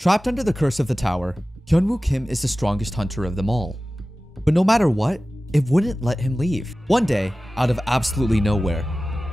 Trapped under the curse of the tower, Hyunwoo Kim is the strongest hunter of them all. But no matter what, it wouldn't let him leave. One day, out of absolutely nowhere,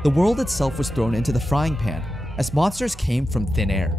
the world itself was thrown into the frying pan as monsters came from thin air.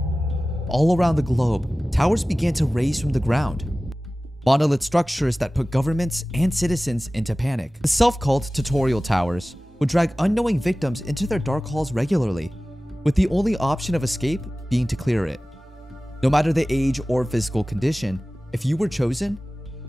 All around the globe, towers began to raise from the ground. Monolith structures that put governments and citizens into panic. The self-called tutorial towers would drag unknowing victims into their dark halls regularly, with the only option of escape being to clear it. No matter the age or physical condition, if you were chosen,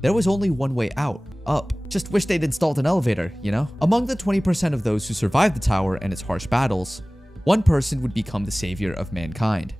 there was only one way out, up. Just wish they'd installed an elevator, you know? Among the 20% of those who survived the tower and its harsh battles, one person would become the savior of mankind.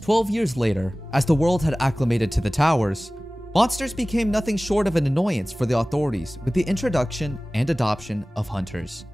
12 years later, as the world had acclimated to the towers, monsters became nothing short of an annoyance for the authorities with the introduction and adoption of hunters.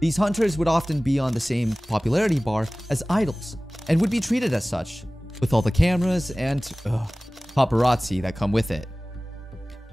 These hunters would often be on the same popularity bar as idols and would be treated as such, with all the cameras and ugh, paparazzi that come with it.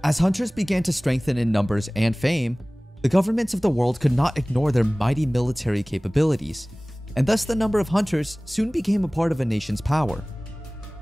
As hunters began to strengthen in numbers and fame, the governments of the world could not ignore their mighty military capabilities, and thus the number of hunters soon became a part of a nation's power.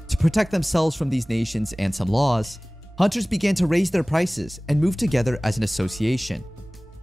To protect themselves from these nations and some laws, hunters began to raise their prices and move together as an association,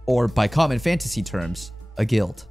or by common fantasy terms, a guild.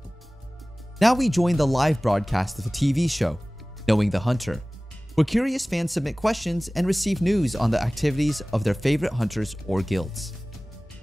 Now we join the live broadcast of a TV show, Knowing the Hunter, where curious fans submit questions and receive news on the activities of their favorite hunters or guilds.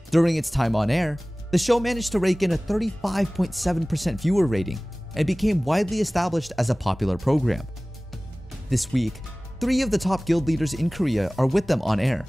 During its time on air, the show managed to rake in a 35.7% viewer rating and became widely established as a popular program. This week, three of the top guild leaders in Korea are with them on air.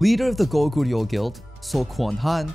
Leader of the Goguryeo Guild, So Kwon Han,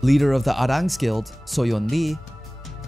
leader of the Arangs Guild, So Soyeon Lee,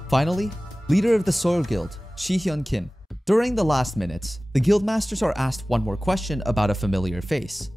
finally, leader of the Seoul Guild, Shi Hyun Kim. During the last minutes, the guildmasters are asked one more question about a familiar face.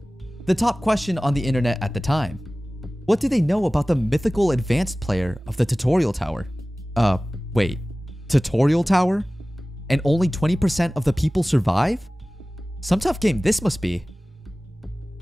The top question on the internet at the time. What do they know about the mythical advanced player of the tutorial tower? Uh, wait, tutorial tower? And only 20% of the people survive? Some tough game this must be.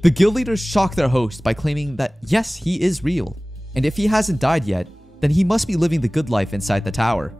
The guild leaders shock their host by claiming that yes, he is real, and if he hasn't died yet, then he must be living the good life inside the tower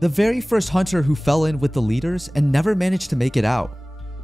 the very first hunter who fell in with the leaders and never managed to make it out.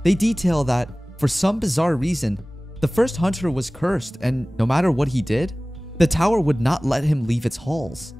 They detail that, for some bizarre reason, the first hunter was cursed and no matter what he did, the tower would not let him leave its halls.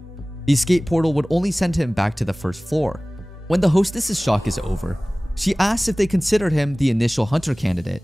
The escape portal would only send him back to the first floor. When the hostess's shock is over, she asks if they considered him the initial hunter candidate,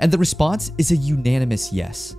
and the response is a unanimous yes.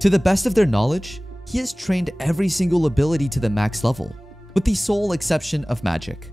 To the best of their knowledge, he has trained every single ability to the max level, with the sole exception of magic.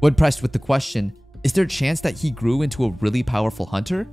When pressed with the question, is there a chance that he grew into a really powerful hunter?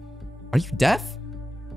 Are you deaf?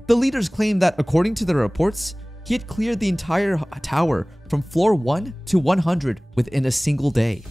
The leaders claim that according to their reports, he had cleared the entire tower from floor 1 to 100 within a single day.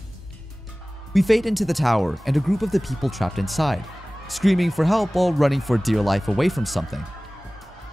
We fade into the tower and a group of the people trapped inside, screaming for help while running for dear life away from something.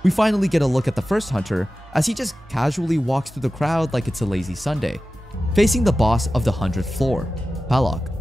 We finally get a look at the first hunter as he just casually walks through the crowd like it's a lazy Sunday, facing the boss of the 100th floor, Palak.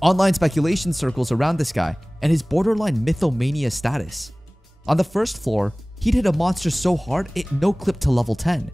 Online speculation circles around this guy and his borderline mythomania status. On the first floor, he'd hit a monster so hard it no-clipped to level 10.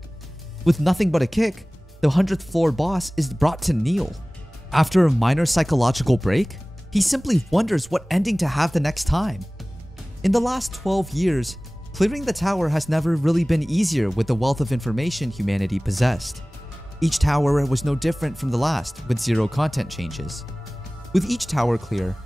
With nothing but a kick, the 100th floor boss is brought to kneel. After a minor psychological break, he simply wonders what ending to have the next time. In the last 12 years, clearing the tower has never really been easier with the wealth of information humanity possessed. Each tower was no different from the last, with zero content changes. With each tower clear,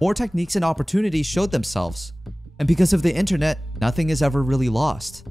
more techniques and opportunities showed themselves, and because of the internet, nothing is ever really lost.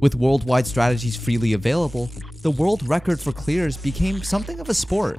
With worldwide strategies freely available, the world record for clears became something of a sport.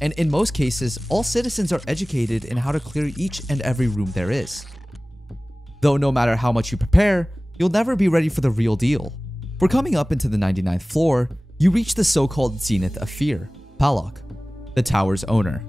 And in most cases, all citizens are educated in how to clear each and every room there is. Though no matter how much you prepare, you'll never be ready for the real deal. For coming up into the 99th floor, you reach the so-called Zenith of Fear, Palak, the tower's owner.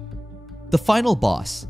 The final boss.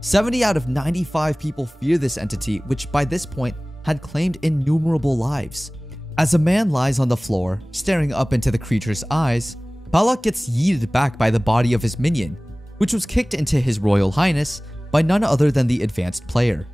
70 out of 95 people fear this entity which by this point had claimed innumerable lives. As a man lies on the floor, staring up into the creature's eyes, Palak gets yeeted back by the body of his minion, which was kicked into his royal highness by none other than the advanced player.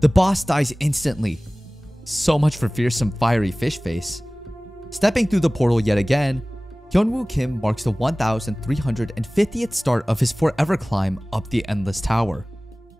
The boss dies instantly. So much for fearsome fiery fish face. Stepping through the portal yet again, Hyunwoo Kim marks the 1350th start of his forever climb up the Endless Tower.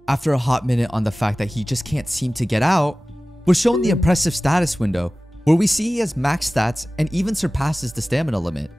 After a hot minute on the fact that he just can't seem to get out, we're shown the impressive status window where we see he has max stats and even surpasses the stamina limit.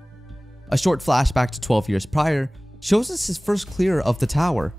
A short flashback to 12 years prior shows us his first clear of the tower,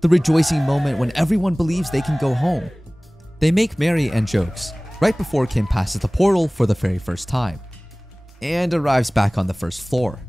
the rejoicing moment when everyone believes they can go home. They make merry and jokes, right before Kim passes the portal for the very first time, and arrives back on the first floor.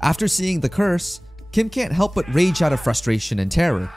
After seeing the curse, Kim can't help but rage out of frustration and terror.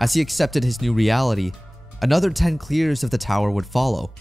As he accepted his new reality, another 10 clears of the tower would follow,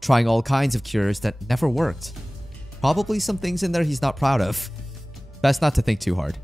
trying all kinds of cures that never worked. Probably some things in there he's not proud of. Best not to think too hard.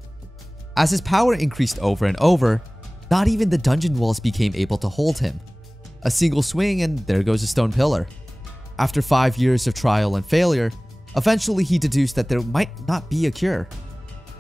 As his power increased over and over, not even the dungeon walls became able to hold him. A single swing and there goes a stone pillar. After five years of trial and failure, eventually he deduced that there might not be a cure.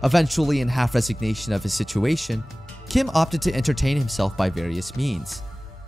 Eventually, in half resignation of his situation, Kim opted to entertain himself by various means.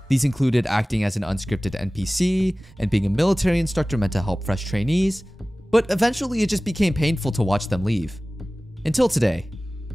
These included acting as an unscripted NPC and being a military instructor meant to help fresh trainees, but eventually it just became painful to watch them leave. Until today,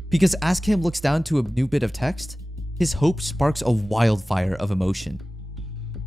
because as Kim looks down to a new bit of text, his hope sparks a wildfire of emotion.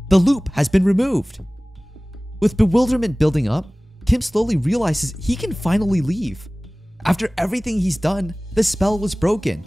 The loop has been removed! With bewilderment building up, Kim slowly realizes he can finally leave. After everything he's done, the spell was broken.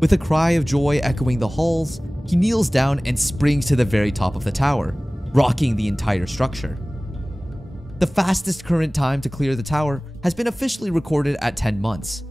With a cry of joy echoing the halls, he kneels down and springs to the very top of the tower, rocking the entire structure. The fastest current time to clear the tower has been officially recorded at 10 months.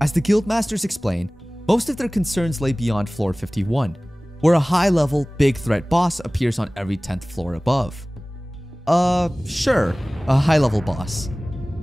As the Guildmasters explain, most of their concerns lay beyond floor 51, where a high-level, big threat boss appears on every 10th floor above. Uh, sure, a high-level boss.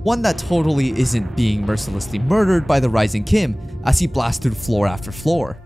One that totally isn't being mercilessly murdered by the Rising Kim as he blasts through floor after floor.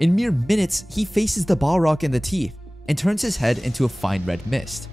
In mere minutes, he faces the Balrog in the teeth and turns his head into a fine red mist.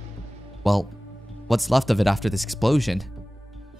Well, what's left of it after this explosion?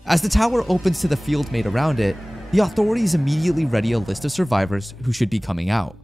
As the tower opens to the field made around it, the authorities immediately ready a list of survivors who should be coming out.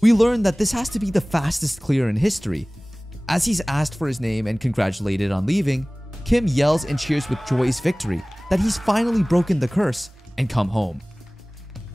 We learn that this has to be the fastest clear in history. As he's asked for his name and congratulated on leaving, Kim yells and cheers with joyous victory that he's finally broken the curse and come home.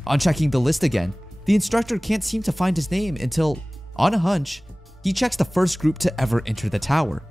On checking the list again, the instructor can't seem to find his name until, on a hunch, he checks the first group to ever enter the tower.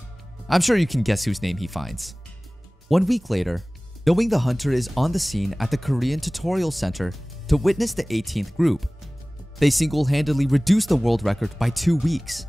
I'm sure you can guess whose name he finds. One week later, knowing the hunter is on the scene at the Korean Tutorial Center to witness the 18th group. They single-handedly reduced the world record by two weeks.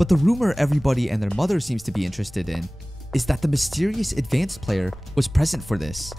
But the rumor everybody and their mother seems to be interested in is that the mysterious advanced player was present for this.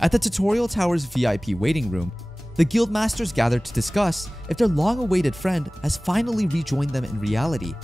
At the Tutorial Tower's VIP waiting room, the guildmasters gathered to discuss if their long-awaited friend has finally rejoined them in reality.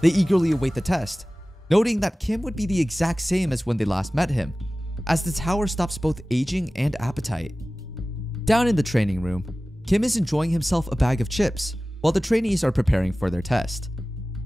They eagerly await the test, noting that Kim would be the exact same as when they last met him, as the tower stops both aging and appetite. Down in the training room, Kim is enjoying himself a bag of chips, while the trainees are preparing for their test.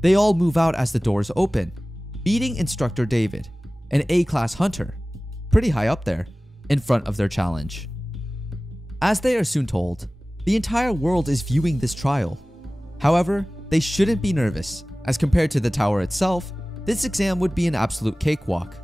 They all move out as the doors open, beating instructor David, an A-class hunter, pretty high up there, in front of their challenge. As they are soon told, the entire world is viewing this trial. However, they shouldn't be nervous, as compared to the tower itself, this exam would be an absolute cakewalk.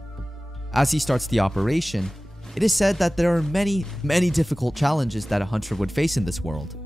As he starts the operation, it is said that there are many, many difficult challenges that a hunter would face in this world.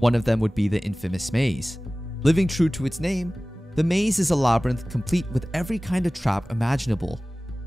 One of them would be the infamous maze. Living true to its name, the maze is a labyrinth complete with every kind of trap imaginable.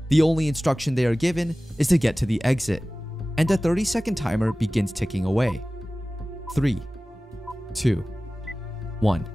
The only instruction they are given is to get to the exit, and a 30 second timer begins ticking away. 3, 2, 1.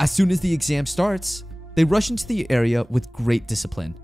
As soon as the exam starts, they rush into the area with great discipline.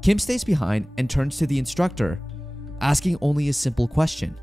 Kim stays behind and turns to the instructor, asking only a simple question.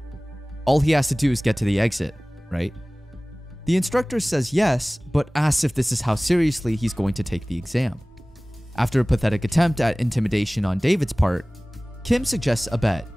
All he has to do is get to the exit, right? The instructor says yes, but asks if this is how seriously he's going to take the exam. After a pathetic attempt at intimidation on David's part, Kim suggests a bet.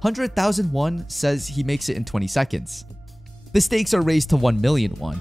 100,000 won says he makes it in 20 seconds. The stakes are raised to 1 million won.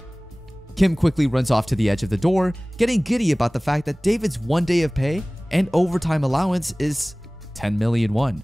Kim quickly runs off to the edge of the door, getting giddy about the fact that David's one day of pay and overtime allowance is 10 million won.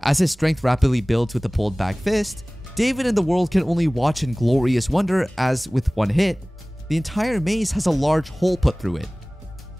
As his strength rapidly builds with a pulled back fist, David and the world can only watch in glorious wonder as, with one hit, the entire maze has a large hole put through it.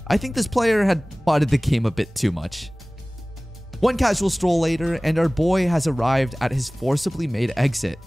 I think this player had modded the game a bit too much. One casual stroll later, and our boy has arrived at his forcibly made exit.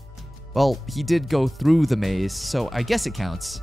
Well, he did go through the maze, so I guess it counts.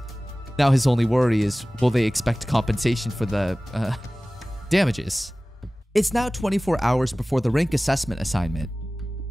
Now his only worry is will they expect compensation for the uh, damages? It's now 24 hours before the rank assessment assignment.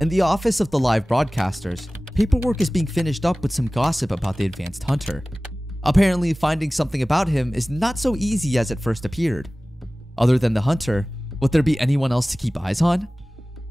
In the office of the live broadcasters, paperwork is being finished up with some gossip about the advanced hunter. Apparently, finding something about him is not so easy as it first appeared. Other than the hunter, would there be anyone else to keep eyes on?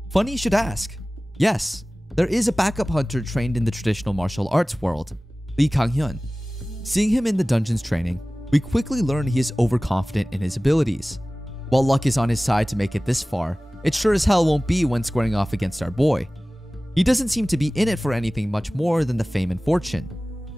Funny you should ask. Yes, there is a backup hunter trained in the traditional martial arts world, Lee Kang-hyun. Seeing him in the dungeons training, we quickly learn he is overconfident in his abilities. While luck is on his side to make it this far, it sure as hell won't be when squaring off against our boy. He doesn't seem to be in it for anything much more than the fame and fortune.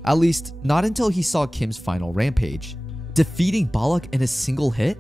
At least, not until he saw Kim's final rampage. Defeating Balak in a single hit?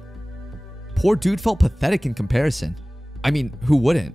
Poor dude felt pathetic in comparison. I mean, who wouldn't?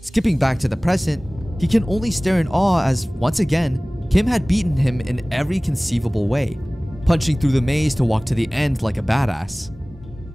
Skipping back to the present, he can only stare in awe as, once again, Kim had beaten him in every conceivable way, punching through the maze to walk to the end like a badass.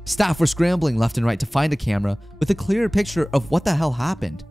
Staff were scrambling left and right to find a camera with a clearer picture of what the hell happened.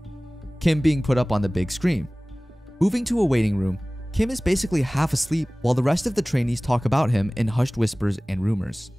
Kim being put up on the big screen. Moving to a waiting room, Kim is basically half asleep while the rest of the trainees talk about him in hushed whispers and rumors.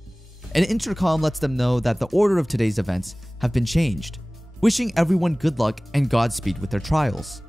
An intercom lets them know that the order of today's events have been changed, wishing everyone good luck and Godspeed with their trials.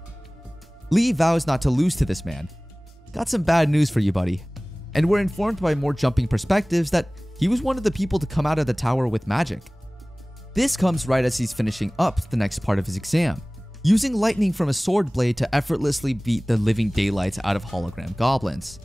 Lee vows not to lose to this man. Got some bad news for you, buddy. And we're informed by more jumping perspectives that he was one of the people to come out of the tower with magic. This comes right as he's finishing up the next part of his exam, using lightning from a sword blade to effortlessly beat the living daylights out of hologram goblins.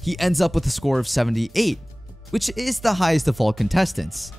He ends up with a score of 78, which is the highest of all contestants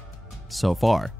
so far.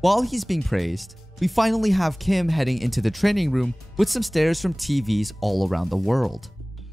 While he's being praised, we finally have Kim heading into the training room with some stares from TVs all around the world.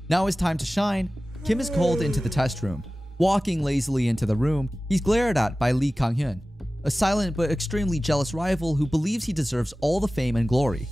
Now it's time to shine. Kim is called into the test room. Walking lazily into the room, he's glared at by Lee Kang-hyun, a silent but extremely jealous rival who believes he deserves all the fame and glory.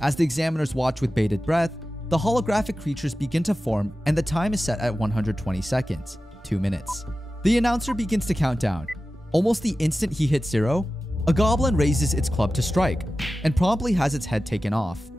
As the examiners watch with bated breath, the holographic creatures begin to form and the time is set at 120 seconds, 2 minutes. The announcer begins to count down. Almost the instant he hits zero, a goblin raises its club to strike and promptly has its head taken off.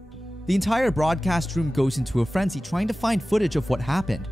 The entire broadcast room goes into a frenzy trying to find footage of what happened.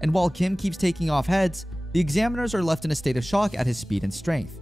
And while Kim keeps taking off heads, the examiners are left in a state of shock at his speed and strength.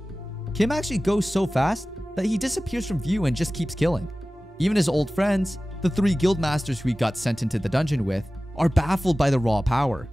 Kim actually goes so fast that he disappears from view and just keeps killing. Even his old friends, the three guildmasters who he got sent into the dungeon with, are baffled by the raw power.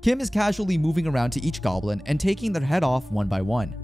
Kim is casually moving around to each goblin and taking their head off one by one,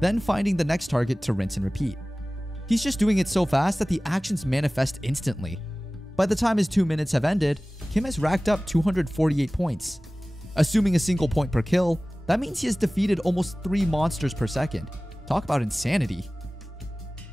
then finding the next target to rinse and repeat. He's just doing it so fast that the actions manifest instantly. By the time his two minutes have ended, Kim has racked up 248 points. Assuming a single point per kill, that means he has defeated almost three monsters per second. Talk about insanity.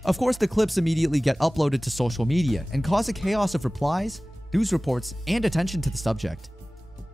Of course, the clips immediately get uploaded to social media and cause a chaos of replies, news reports, and attention to the subject.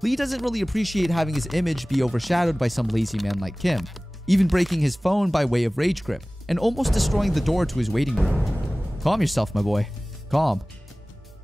Lee doesn't really appreciate having his image be overshadowed by some lazy man like Kim, even breaking his phone by way of rage grip and almost destroying the door to his waiting room. Calm yourself, my boy. Calm.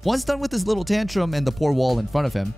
Once done with his little tantrum and the poor wall in front of him,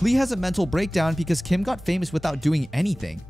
Lee has a mental breakdown because Kim got famous without doing anything.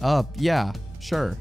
Uh, yeah, sure.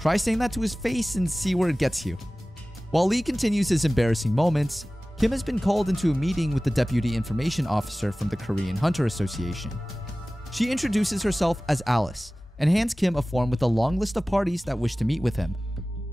Try saying that to his face and see where it gets you. While Lee continues his embarrassing moments, Kim has been called into a meeting with the Deputy Information Officer from the Korean Hunter Association. She introduces herself as Alice and hands Kim a form with a long list of parties that wish to meet with him,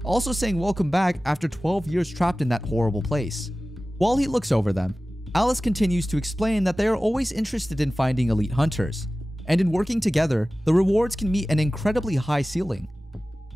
also saying welcome back after 12 years trapped in that horrible place. While he looks over them, Alice continues to explain that they are always interested in finding elite hunters, and in working together, the rewards can meet an incredibly high ceiling.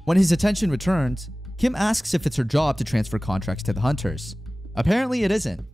When his attention returns, Kim asks if it's her job to transfer contracts to the hunters. Apparently it isn't.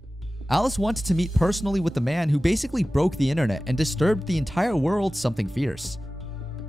Alice wanted to meet personally with the man who basically broke the internet and disturbed the entire world something fierce.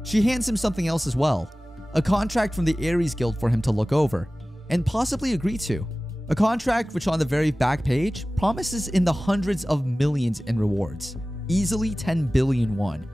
She hands him something else as well, a contract from the Ares Guild for him to look over, and possibly agree to. A contract which on the very back page promises in the hundreds of millions in rewards, easily 10 billion won.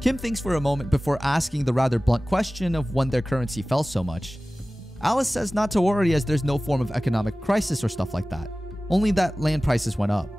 Kim thinks for a moment before asking the rather blunt question of when their currency fell so much. Alice says not to worry as there's no form of economic crisis or stuff like that, only that land prices went up.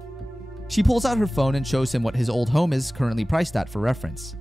She pulls out her phone and shows him what his old home is currently priced at for reference.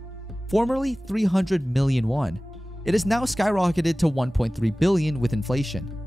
Formerly 300 million won, it has now skyrocketed to 1.3 billion with inflation.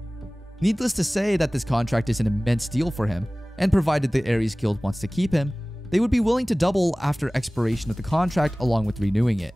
Needless to say that this contract is an immense deal for him, and provided the Ares Guild wants to keep him, they would be willing to double after expiration of the contract along with renewing it.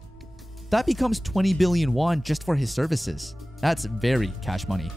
That becomes 20 billion won just for his services. That's very cash money.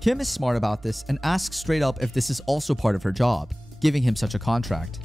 Kim is smart about this and asks straight up if this is also part of her job, giving him such a contract.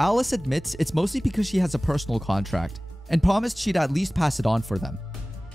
Alice admits it's mostly because she has a personal contract and promised she'd at least pass it on for them.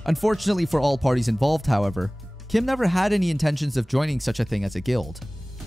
Unfortunately for all parties involved, however, Kim never had any intentions of joining such a thing as a guild.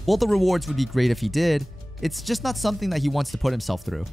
While the rewards would be great if he did, it's just not something that he wants to put himself through.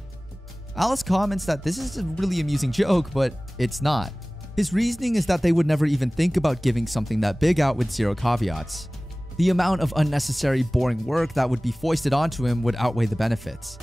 Alice comments that this is a really amusing joke, but it's not. His reasoning is that they would never even think about giving something that big out with zero caveats. The amount of unnecessary boring work that would be foisted onto him would outweigh the benefits.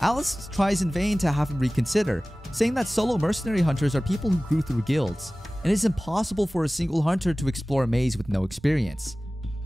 Alice tries in vain to have him reconsider, saying that solo mercenary hunters are people who grew through guilds, and it's impossible for a single hunter to explore a maze with no experience.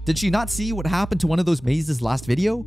Did she not see what happened to one of those mazes last video?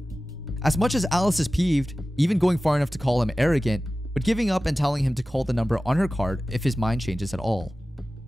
As much as Alice is peeved, even going far enough to call him arrogant, but giving up and telling him to call the number on her card if his mind changes at all.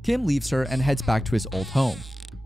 Kim leaves her and heads back to his old home.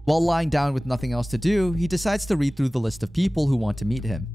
While lying down with nothing else to do, he decides to read through the list of people who want to meet him.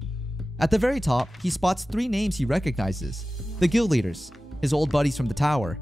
At the very top, he spots three names he recognizes the guild leaders, his old buddies from the tower,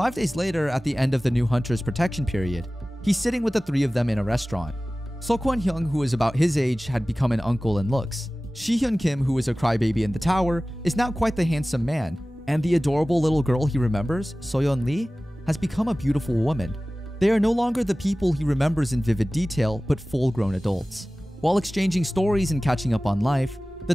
Five days later, at the end of the new hunter's protection period, he's sitting with the three of them in a restaurant. So Kwon Hyung, who is about his age, had become an uncle in looks. Shi Hyun Kim, who is a crybaby in the tower, is now quite the handsome man, and the adorable little girl he remembers, Soyeon Lee, has become a beautiful woman. They are no longer the people he remembers in vivid detail, but full-grown adults. While exchanging stories and catching up on life, the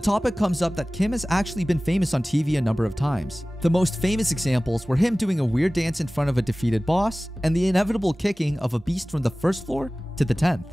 topic comes up that Kim has actually been famous on TV a number of times. The most famous examples were him doing a weird dance in front of a defeated boss and the inevitable kicking of a beast from the first floor to the 10th.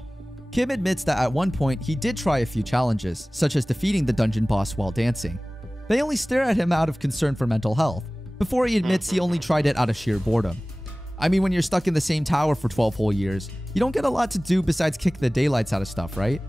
Kim admits that at one point he did try a few challenges, such as defeating the dungeon boss while dancing. They only stare at him out of concern for mental health, before he admits he only tried it out of sheer boredom. I mean, when you're stuck in the same tower for 12 whole years, you don't get a lot to do besides kick the daylights out of stuff, right?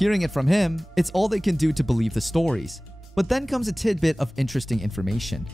Hearing it from him, it's all they can do to believe the stories. But then comes a tidbit of interesting information.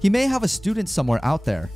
He may have a student somewhere out there.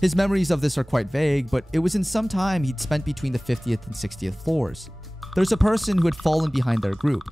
His memories of this are quite vague, but it was in some time he'd spent between the 50th and 60th floors. There's a person who had fallen behind their group,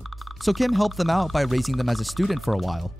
so Kim helped them out by raising them as a student for a while.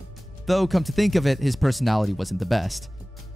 Though, come to think of it, his personality wasn't the best.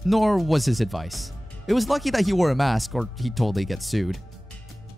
Nor was his advice. It was lucky that he wore a mask, or he'd totally get sued.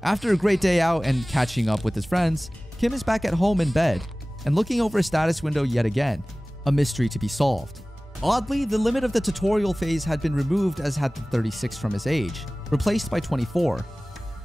After a great day out and catching up with his friends, Kim is back at home in bed and looking over a status window yet again, a mystery to be solved. Oddly, the limit of the tutorial phase had been removed as had the 36 from his age, replaced by 24.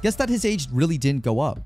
Guess that his age really didn't go up.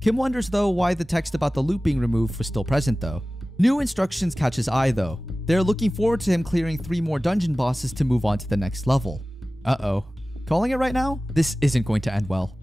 Kim wonders though why the text about the loop being removed was still present though. New instructions catch his eye though. They're looking forward to him clearing 3 more dungeon bosses to move on to the next level. Uh-oh. Calling it right now? This isn't going to end well.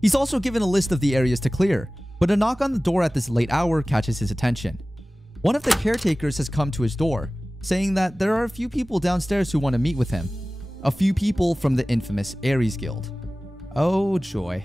He's also given a list of the areas to clear, but a knock on the door at this late hour catches his attention. One of the caretakers has come to his door, saying that there are a few people downstairs who want to meet with him. A few people from the infamous Ares Guild. Oh joy.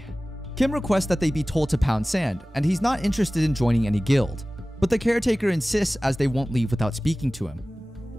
Kim requests that they be told to pound sand, and he's not interested in joining any guild. But the caretaker insists as they won't leave without speaking to him.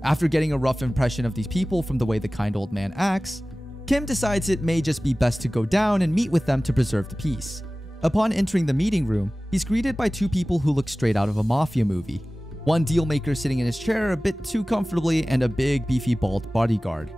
After getting a rough impression of these people from the way the kind old man acts, Kim decides it may just be best to go down and meet with them to preserve the peace. Upon entering the meeting room, he's greeted by two people who look straight out of a mafia movie. One dealmaker sitting in his chair a bit too comfortably and a big beefy bald bodyguard.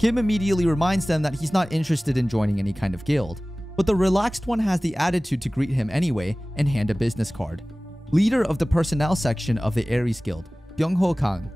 Kim immediately reminds them that he's not interested in joining any kind of guild, but the relaxed one has the attitude to greet him anyway and hand a business card. Leader of the personnel section of the Ares Guild, Byung-ho Kang.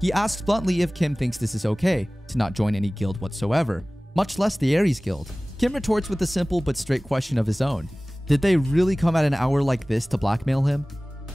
He asks bluntly if Kim thinks this is okay, to not join any guild whatsoever, much less the Ares Guild. Kim retorts with a simple but straight question of his own. Did they really come at an hour like this to blackmail him?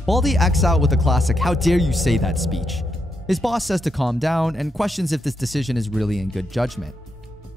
Baldy acts out with a classic, how dare you say that speech. His boss says to calm down and questions if this decision is really in good judgment.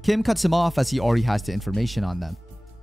Kim cuts him off as he already has the information on them.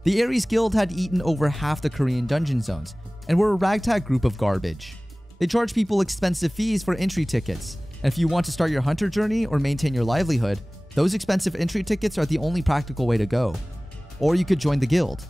The Ares Guild had eaten over half the Korean dungeon zones and were a ragtag group of garbage. They charge people expensive fees for entry tickets, and if you want to start your hunter journey or maintain your livelihood, those expensive entry tickets are the only practical way to go or you could join the guild.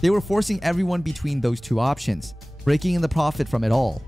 They were forcing everyone between those two options, breaking in the profit from it all.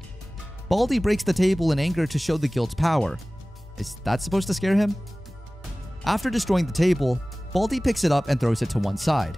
Baldy breaks the table in anger to show the guild's power. Is that supposed to scare him? After destroying the table, Baldy picks it up and throws it to one side.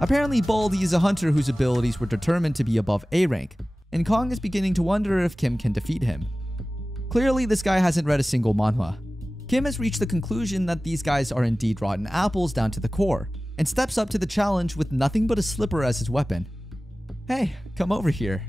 Apparently, Baldy is a hunter whose abilities were determined to be above A rank, and Kong is beginning to wonder if Kim can defeat him. Clearly, this guy hasn't read a single manhwa. Kim has reached the conclusion that these guys are indeed rotten apples down to the core, and steps up to the challenge with nothing but a slipper as his weapon. Hey, come over here.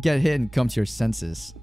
Get hit and come to your senses.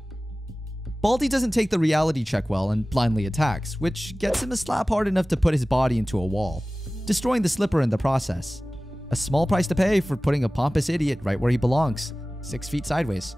Baldy doesn't take the reality check well and blindly attacks, which gets him a slap hard enough to put his body into a wall, destroying the slipper in the process. A small price to pay for putting a pompous idiot right where he belongs, six feet sideways.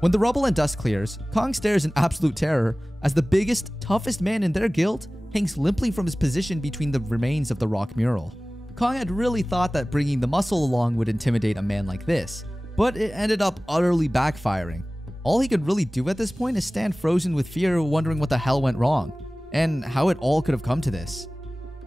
When the rubble and dust clears, Kong stares in absolute terror as the biggest, toughest man in their guild hangs limply from his position between the remains of the rock mural. Kong had really thought that bringing the muscle along would intimidate a man like this, but it ended up utterly backfiring. All he could really do at this point is stand frozen with fear, wondering what the hell went wrong, and how it all could have come to this.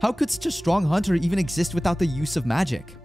How could such a strong hunter even exist without the use of magic?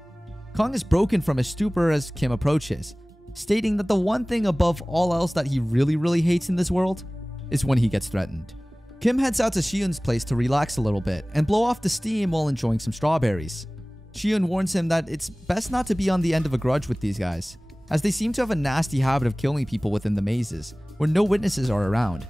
Kong is broken from his stupor as Kim approaches, stating that the one thing above all else that he really really hates in this world is when he gets threatened. Kim heads out to Xian's place to relax a little bit and blow off the steam while enjoying some strawberries. Xian warns him that it's best not to be on the end of a grudge with these guys, as they seem to have a nasty habit of killing people within the mazes, where no witnesses are around.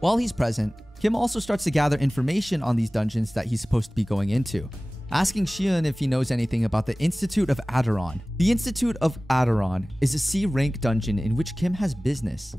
While he's present, Kim also starts to gather information on these dungeons that he's supposed to be going into, asking Xian if he knows anything about the Institute of Adoran. The Institute of Adoran is a C rank dungeon in which Kim has business.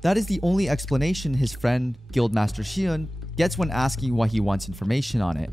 That is the only explanation his friend, Guildmaster Xian, gets when asking why he wants information on it.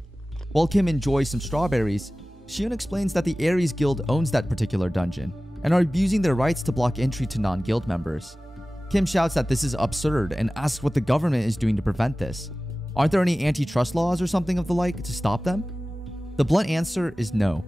While Kim enjoys some strawberries, Xian explains that the Ares Guild owns that particular dungeon and are abusing their rights to block entry to non-guild members. Kim shouts that this is absurd and asks what the government is doing to prevent this. Aren't there any antitrust laws or something of the like to stop them? The blunt answer is no.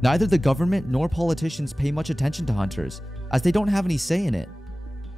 Neither the government nor politicians pay much attention to hunters, as they don't have any say in it.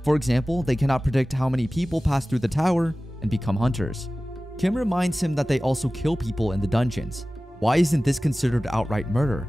For example, they cannot predict how many people pass through the tower and become hunters. Kim reminds him that they also kill people in the dungeons. Why isn't this considered outright murder?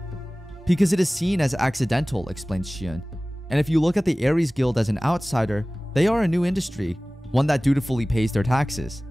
Because it is seen as accidental, explains Xian. And if you look at the Ares Guild as an outsider, they are a new industry, one that dutifully pays their taxes.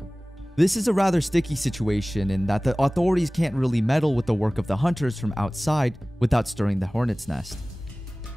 This is a rather sticky situation in that the authorities can't really meddle with the work of the hunters from outside without stirring the hornet's nest.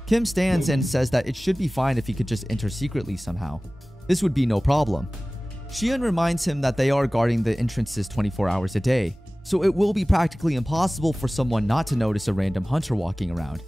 Kim stands and says that it should be fine if he could just enter secretly somehow. This would be no problem. Xian reminds him that they are guarding the entrances 24 hours a day, so it will be practically impossible for someone not to notice a random hunter walking around.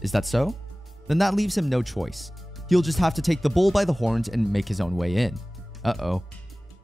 Is that so? Then that leaves him no choice. He'll just have to take the bull by the horns and make his own way in. Uh-oh.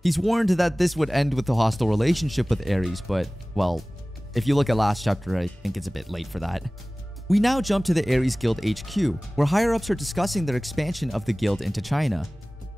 He's warned that this would end with a hostile relationship with Ares, but, well, if you look at last chapter, I think it's a bit late for that. We now jump to the Ares Guild HQ, where higher-ups are discussing their expansion of the guild into China.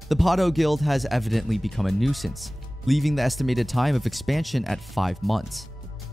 The Pado Guild has evidently become a nuisance, leaving the estimated time of expansion at 5 months.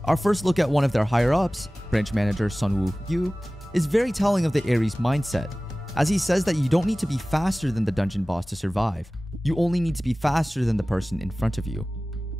Our first look at one of their higher-ups, branch manager Sunwoo Yu, is very telling of the Ares mindset, as he says that you don't need to be faster than the dungeon boss to survive, you only need to be faster than the person in front of you.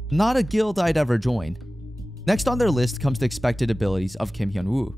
Not a guild I'd ever join. Next on their list comes the expected abilities of Kim Hyun-woo.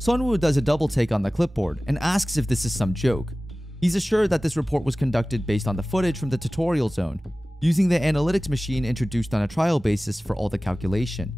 Sunwoo does a double take on the clipboard and asks if this is some joke. He's assured that this report was conducted based on the footage from the tutorial zone, using the analytics machine introduced on a trial basis for all the calculation.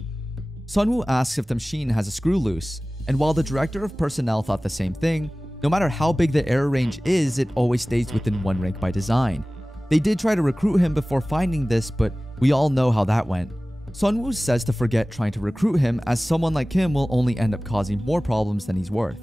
Sunwoo asks if the machine has a screw loose, and while the director of personnel thought the same thing, no matter how big the error range is, it always stays within one rank by design. They did try to recruit him before finding this, but we all know how that went. Sunwoo says to forget trying to recruit him as someone like him will only end up causing more problems than he's worth.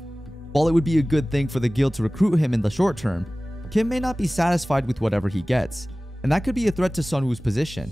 While it would be a good thing for the guild to recruit him in the short term, Kim may not be satisfied with whatever he gets, and that could be a threat to Sunwoo's position.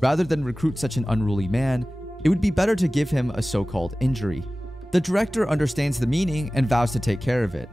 Rather than recruit such an unruly man, it would be better to give him a so-called injury. The director understands the meaning and vows to take care of it.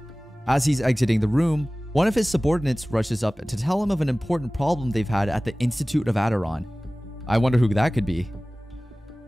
As he's exiting the room, one of his subordinates rushes up to tell him of an important problem they've had at the Institute of Adoran. I wonder who that could be.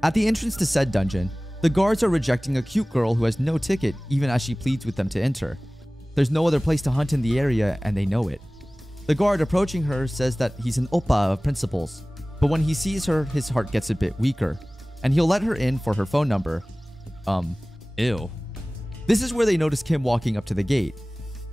At the entrance to said dungeon, the guards are rejecting a cute girl who has no ticket even as she pleads with them to enter. There's no other place to hunt in the area and they know it. The guard approaching her says that he's an oppa of principles, but when he sees her, his heart gets a bit weaker, and he'll let her in for her phone number. Um, Ew. This is where they notice Kim walking up to the gate.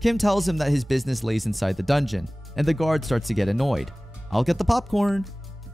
Kim tells him that his business lays inside the dungeon, and the guard starts to get annoyed. I'll get the popcorn.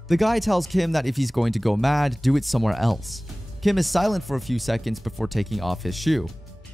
The guy tells Kim that if he's going to go mad, do it somewhere else. Kim is silent for a few seconds before taking off his shoe.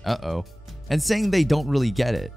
Uh-oh. And saying they don't really get it.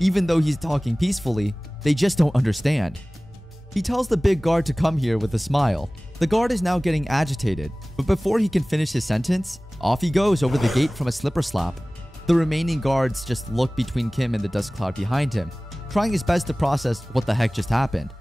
Even though he's talking peacefully, they just don't understand. He tells the big guard to come here with a smile. The guard is now getting agitated, but before he can finish his sentence, off he goes over the gate from a slipper slap. The remaining guards just look between Kim and the dust cloud behind him, trying his best to process what the heck just happened.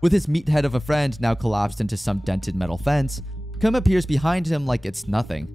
With his meathead of a friend now collapsed into some dented metal fence, Kim appears behind him like it's nothing,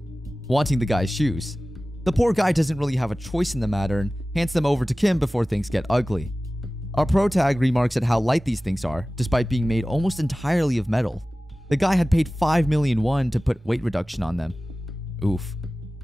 wanting the guy's shoes. The poor guy doesn't really have a choice in the matter and hands them over to Kim before things get ugly. Our protag remarks at how light these things are, despite being made almost entirely of metal. The guy had paid 5 million won to put weight reduction on them. Oof.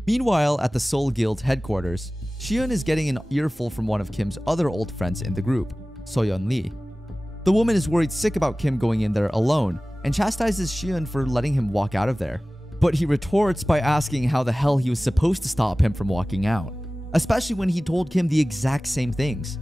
Meanwhile, at the Seoul Guild headquarters, Shion is getting an earful from one of Kim's other old friends in the group, Soyeon Lee. The woman is worried sick about Kim going in there alone and chastises Shion for letting him walk out of there. But he retorts by asking how the hell he was supposed to stop him from walking out, especially when he told Kim the exact same things.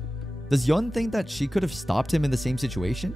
Does Yeon think that she could have stopped him in the same situation?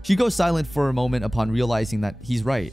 She goes silent for a moment upon realizing that he's right.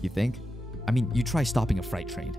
You think? I mean, you try stopping a freight train.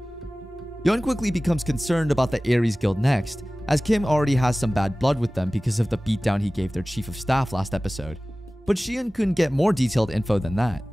Yeon quickly becomes concerned about the Ares Guild next, as Kim already has some bad blood with them because of the beatdown he gave their chief of staff last episode. But Shion couldn't get more detailed info than that.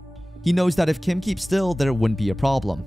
He knows that if Kim keeps still, there wouldn't be a problem.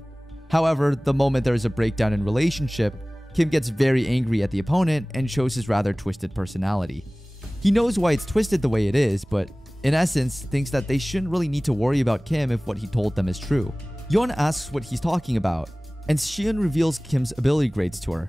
However, the moment there is a breakdown in relationship, Kim gets very angry at the opponent and shows his rather twisted personality. He knows why it's twisted the way it is, but in essence, thinks that they shouldn't really need to worry about Kim if what he told them is true. Yeon asks what he's talking about, and Shion reveals Kim's ability grades to her.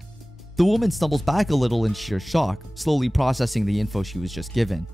The woman stumbles back a little in sheer shock, slowly processing the info she was just given.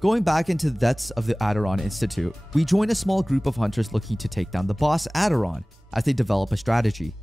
Going back into the depths of the Aderon Institute, we join a small group of hunters looking to take down the boss Aderon as they develop a strategy.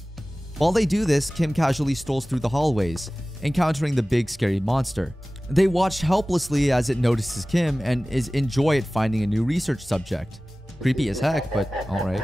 While they do this, Kim casually strolls through the hallways, encountering the big scary monster. They watch helplessly as it notices Kim and is enjoy it finding a new research subject. Creepy as heck, but alright.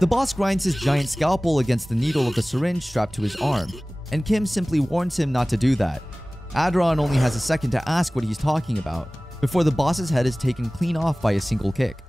The boss grinds his giant scalpel against the needle of the syringe strapped to his arm, and Kim simply warns him not to do that. Adron only has a second to ask what he's talking about, before the boss's head is taken clean off by a single kick.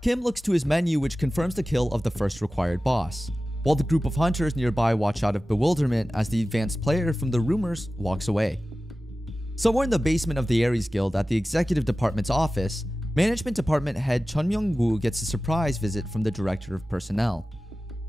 Kim looks to his menu which confirms the kill of the first required boss, while the group of hunters nearby watch out of bewilderment as the advanced player from the rumors walks away. Somewhere in the basement of the Ares Guild at the executive department's office, Management Department head Chun Myung-woo gets a surprise visit from the Director of Personnel.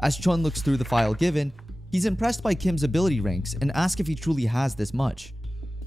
As Chun looks through the file given, he's impressed by Kim's ability ranks and asks if he truly has this much.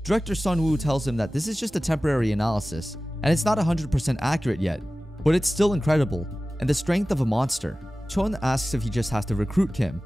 Director Sun Woo tells him that this is just a temporary analysis, and it's not 100% accurate yet, but it's still incredible, and the strength of a monster. Chun asks if he just has to recruit Kim.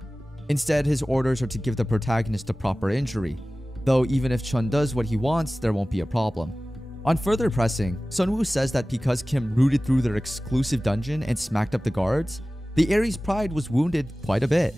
Instead, his orders are to give the protagonist a proper injury, though even if Chun does what he wants, there won't be a problem. On further pressing, Sunwoo says that because Kim rooted through their exclusive dungeon and smacked up the guards, the Ares pride was wounded quite a bit.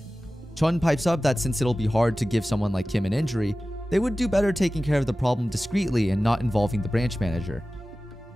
Chun pipes up that since it'll be hard to give someone like Kim an injury, they would do better taking care of the problem discreetly and not involving the branch manager.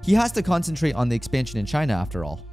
He has to concentrate on the expansion in China after all.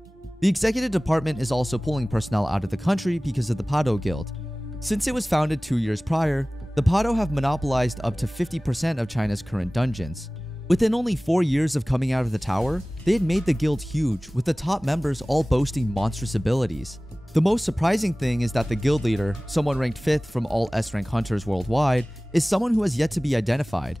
The executive department is also pulling personnel out of the country because of the Pado Guild. Since it was founded two years prior, the Pado have monopolized up to 50% of China's current dungeons. Within only 4 years of coming out of the tower, they had made the guild huge, with the top members all boasting monstrous abilities. The most surprising thing is that the guild leader, someone ranked 5th from all S-rank hunters worldwide, is someone who has yet to be identified.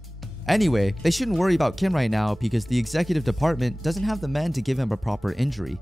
Anyway, they shouldn't worry about Kim right now because the executive department doesn't have the men to give him a proper injury.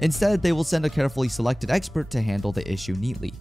Instead, they will send a carefully selected expert to handle the issue neatly.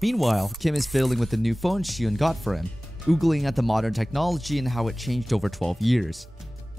Meanwhile, Kim is fiddling with the new phone Shion got for him, oogling at the modern technology and how it changed over 12 years.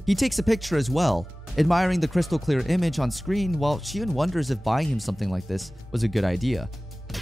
He takes a picture as well, admiring the crystal clear image on screen while Shion wonders if buying him something like this was a good idea.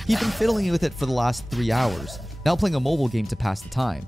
He'd been fiddling with it for the last 3 hours, now playing a mobile game to pass the time.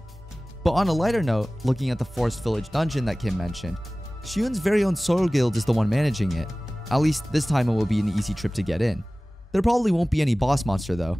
But on a lighter note, looking at the Forest Village dungeon that Kim mentioned, Shion's very own Seoul Guild is the one managing it. At least this time it will be an easy trip to get in. There probably won't be any boss monster though.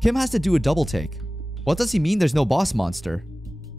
Kim has to do a double take, what does he mean there's no boss monster?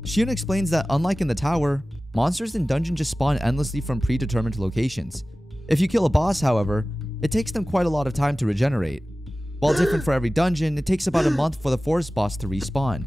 Shion explains that unlike in the tower, monsters in dungeon just spawn endlessly from predetermined locations. If you kill a boss, however, it takes them quite a lot of time to regenerate. While different for every dungeon, it takes about a month for the forest boss to respawn.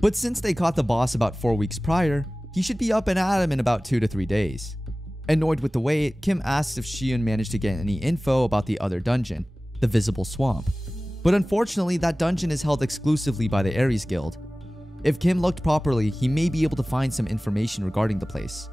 But since they caught the boss about 4 weeks prior, he should be up and at him in about 2 to 3 days. Annoyed with the wait, Kim asks if Shion managed to get any info about the other dungeon, the Visible Swamp. But unfortunately, that dungeon is held exclusively by the Ares Guild. If Kim looked properly, he may be able to find some information regarding the place.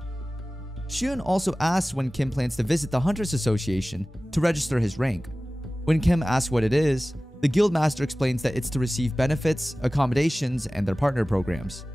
Shion also asks when Kim plans to visit the Hunters Association to register his rank. When Kim asks what it is, the Guildmaster explains that it's to receive benefits, accommodations, and their partner programs.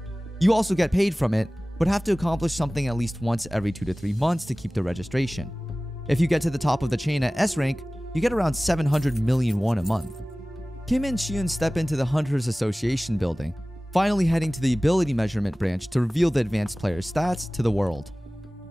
You also get paid from it, but have to accomplish something at least once every 2 to 3 months to keep the registration. If you get to the top of the chain at S rank, you get around 700 million won a month. Kim and Shion step into the Hunters Association building, finally heading to the ability measurement branch to reveal the advanced player's stats to the world.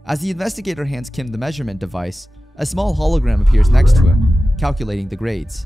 As the investigator hands Kim the measurement device, a small hologram appears next to him, calculating the grades.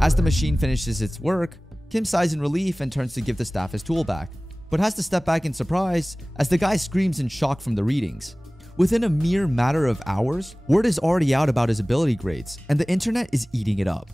As the machine finishes its work, Kim sighs in relief and turns to give the staff his tool back, but has to step back in surprise as the guy screams in shock from the readings. Within a mere matter of hours, word is already out about his ability grades, and the internet is eating it up.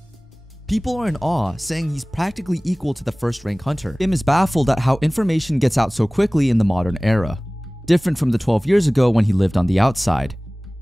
People are in awe, saying he's practically equal to the first rank hunter. Kim is baffled at how information gets out so quickly in the modern era, different from the 12 years ago when he lived on the outside.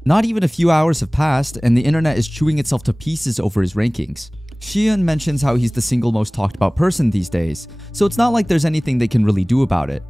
Not even a few hours have passed, and the internet is chewing itself to pieces over his rankings. Shion mentions how he's the single most talked about person these days, so it's not like there's anything they can really do about it.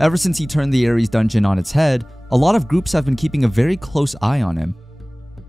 Ever since he turned the Ares dungeon on its head, a lot of groups have been keeping a very close eye on him.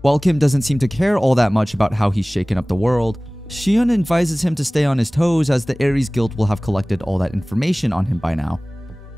While Kim doesn't seem to care all that much about how he's shaken up the world, Shion advises him to stay on his toes as the Ares Guild will have collected all that information on him by now.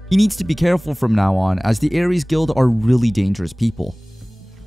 He needs to be careful from now on as the Ares Guild are really dangerous people.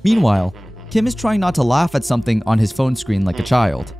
Meanwhile, Kim is trying not to laugh at something on his phone screen like a child.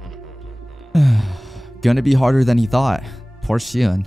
Gonna be harder than he thought. Poor Shion.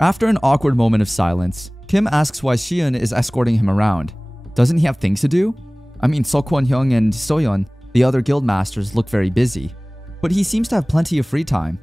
After an awkward moment of silence, Kim asks why Shion is escorting him around. Doesn't he have things to do? I mean, Seokwon Hyung and Soyeon, the other guild masters, look very busy but he seems to have plenty of free time.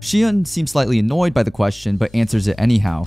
Shion seems slightly annoyed by the question but answers it anyhow.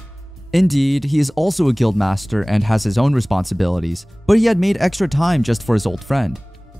Indeed, he is also a guild master and has his own responsibilities, but he had made extra time just for his old friend.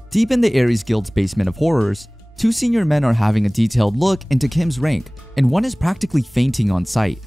Deep in the Ares Guild's basement of horrors, two senior men are having a detailed look into Kim's rank, and one is practically fainting on sight.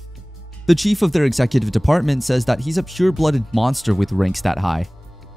The chief of their executive department says that he's a pure-blooded monster with ranks that high.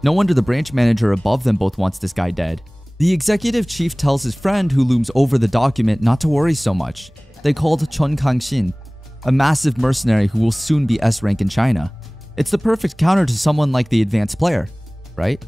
No wonder the branch manager above them both wants this guy dead. The executive chief tells his friend who looms over the document not to worry so much. They called Chun Kang-shin, a massive mercenary who will soon be S rank in China. It's the perfect counter to someone like the advanced player, right?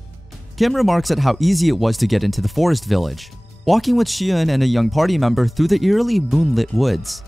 Kim remarks at how easy it was to get into the forest village, walking with Shion and a young party member through the eerily moonlit woods.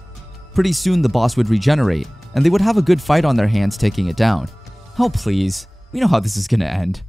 Pretty soon the boss would regenerate, and they would have a good fight on their hands taking it down. Oh please, we know how this is gonna end.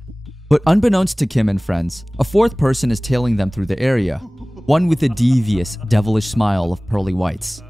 But unbeknownst to Kim and friends, a fourth person is tailing them through the area, one with a devious, devilish smile of pearly whites.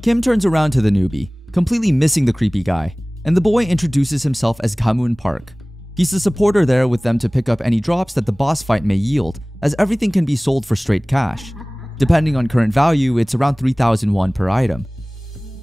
Kim turns around to the newbie, completely missing the creepy guy, and the boy introduces himself as Gamun Park. He's the supporter there with them to pick up any drops that the boss fight may yield, as everything can be sold for straight cash. Depending on current value, it's around 3000 won per item.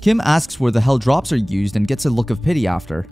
Kim asks where the hell drops are used and gets a look of pity after,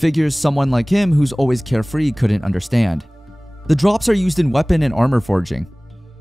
Figures someone like him who's always carefree couldn't understand. The drops are used in weapon and armor forging.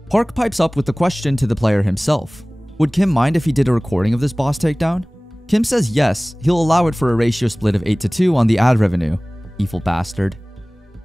Park pipes up with the question to the player himself. Would Kim mind if he did a recording of this boss takedown? Kim says yes, he'll allow it for a ratio split of 8 to 2 on the ad revenue. Evil bastard.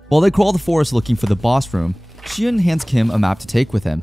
While they crawl the forest looking for the boss room, Shion hands Kim a map to take with him.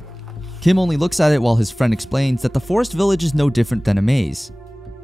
Kim only looks at it while his friend explains that the forest village is no different than a maze.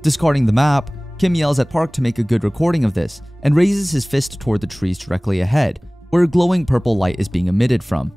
Discarding the map, Kim yells at Park to make a good recording of this and raises his fist toward the trees directly ahead, where a glowing purple light is being emitted from.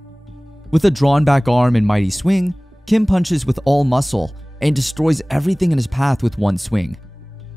With a drawn back arm and mighty swing, Kim punches with all muscle and destroys everything in his path with one swing.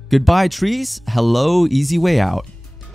Goodbye, trees. Hello, easy way out.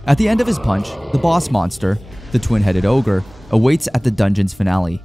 At the end of his punch, the boss monster, the twin headed ogre, awaits at the dungeon's finale.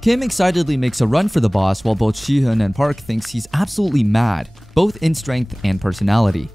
Kim excitedly makes a run for the boss while both Shion and Park thinks he's absolutely mad, both in strength and personality.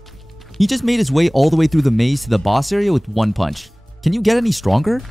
He just made his way all the way through the maze to the boss area with one punch. Can you get any stronger?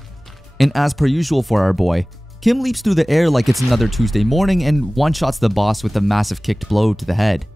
And as per usual for our boy, Kim leaps through the air like it's another Tuesday morning and one-shots the boss with a massive kicked blow to the head.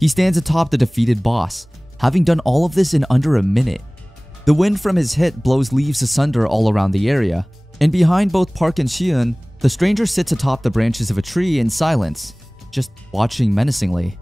He stands atop the defeated boss, having done all of this in under a minute. The wind from his hit blows leaves asunder all around the area, and behind both Park and Shion, the stranger sits atop the branches of a tree in silence, just watching menacingly.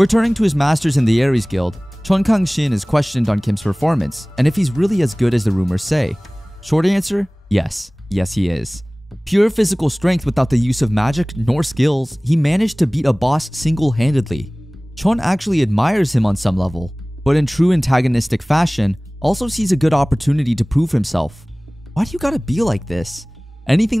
Returning to his masters in the Ares Guild, Chun Kang Shin is questioned on Kim's performance and if he's really as good as the rumors say. Short answer, yes. Yes, he is. Pure physical strength without the use of magic nor skills, he managed to beat a boss single-handedly. Chun actually admires him on some level, but in true antagonistic fashion, also sees a good opportunity to prove himself. why do you gotta be like this? Anything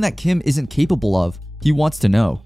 that Kim isn't capable of, he wants to know.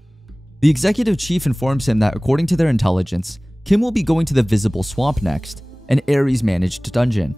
The executive chief informs him that according to their intelligence, Kim will be going to the Visible Swamp next, an Ares managed dungeon.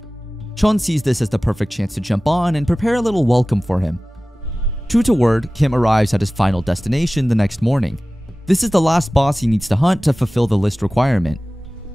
Chun sees this as the perfect chance to jump on and prepare a little welcome for him. True to word, Kim arrives at his final destination the next morning. This is the last boss he needs to hunt to fulfill the list requirement.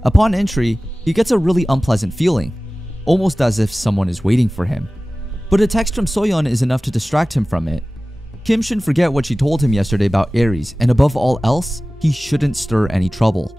Upon entry, he gets a really unpleasant feeling, almost as if someone is waiting for him. But a text from Soyeon is enough to distract him from it. Kim shouldn't forget what she told him yesterday about Ares, and above all else, he shouldn't stir any trouble.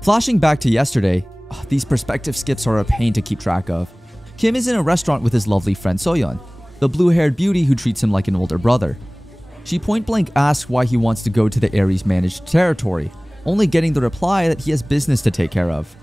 Flashing back to yesterday, oh, these perspective skips are a pain to keep track of. Kim is in a restaurant with his lovely friend Soyeon, the blue-haired beauty who treats him like an older brother. She point blank asks why he wants to go to the Ares managed territory, only getting the reply that he has business to take care of.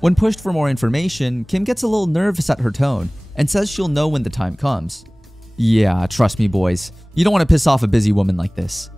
When pushed for more information, Kim gets a little nervous at her tone and says she'll know when the time comes. Yeah, trust me boys, you don't want to piss off a busy woman like this.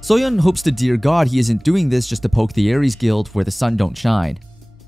Soyeon hopes to dear god he isn't doing this just to poke the Ares guild where the sun don't shine.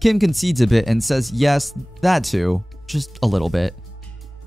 Kim concedes a bit and says yes, that too, just a little bit.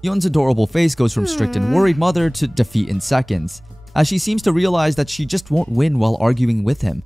Yeon's adorable face goes from strict and worried mother to defeat in seconds, as she seems to realize that she just won't win while arguing with him.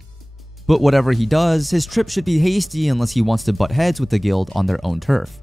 But whatever he does, his trip should be hasty unless he wants to butt heads with the guild on their own turf.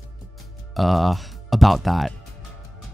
Uh, about that.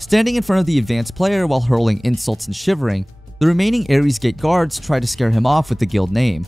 Standing in front of the advanced player while hurling insults and shivering, the remaining Ares Gate guards try to scare him off with the guild name.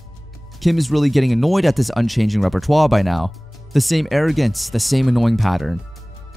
Kim is really getting annoyed at this unchanging repertoire by now. The same arrogance, the same annoying pattern.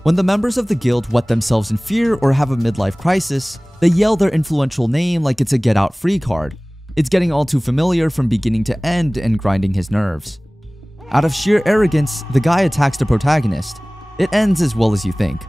When the members of the guild wet themselves in fear or have a midlife crisis, they yell their influential name like it's a get out free card. It's getting all too familiar from beginning to end and grinding his nerves. Out of sheer arrogance, the guy attacks the protagonist. It ends as well as you think.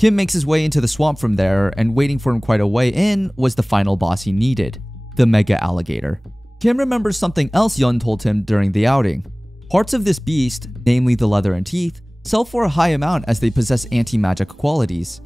Kim makes his way into the swamp from there, and waiting for him quite a way in was the final boss he needed, the Mega Alligator. Kim remembers something else Yun told him during the outing. Parts of this beast, namely the leather and teeth, sell for a high amount as they possess anti-magic qualities.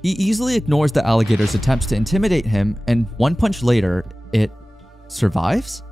He easily ignores the alligator's attempts to intimidate him, and one punch later, it survives?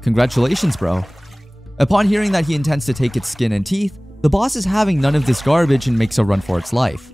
Congratulations, bro. Upon hearing that he intends to take its skin and teeth, the boss is having none of this garbage and makes a run for its life.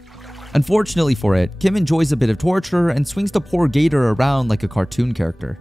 Unfortunately for it, Kim enjoys a bit of torture and swings the poor gator around like a cartoon character.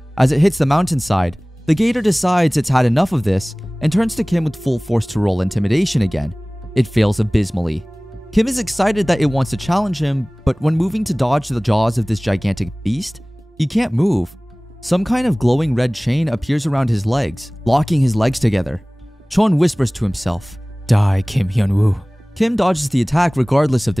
As it hits the mountainside, the gator decides it's had enough of this and turns to Kim with full force to roll intimidation again. It fails abysmally. Kim is excited that it wants to challenge him, but when moving to dodge the jaws of this gigantic beast, he can't move some kind of glowing red chain appears around his legs, locking his legs together. Chun whispers to himself, Die, Kim Hyun-woo. Kim dodges the attack regardless of the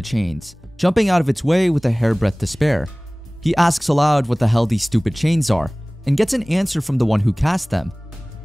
chains, jumping out of its way with a hairbreadth to spare. He asks aloud what the hell these stupid chains are, and gets an answer from the one who cast them.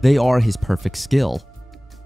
They are his perfect skill.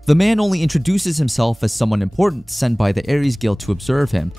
The man only introduces himself as someone important sent by the Ares Guild to observe him.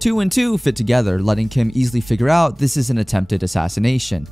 Two and two fit together, letting Kim easily figure out this is an attempted assassination.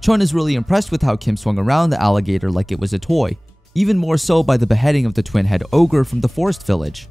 Chun is really impressed with how Kim swung around the alligator like it was a toy, even more so by the beheading of the twin-head ogre from the forest village.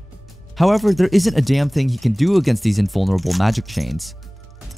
However, there isn't a damn thing he can do against these invulnerable magic chains.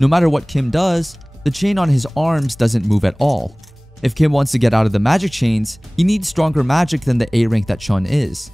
No matter what Kim does, the chain on his arms doesn't move at all. If Kim wants to get out of the magic chains, he needs stronger magic than the A rank that Chun is.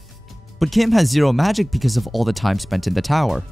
But Kim has zero magic because of all the time spent in the tower.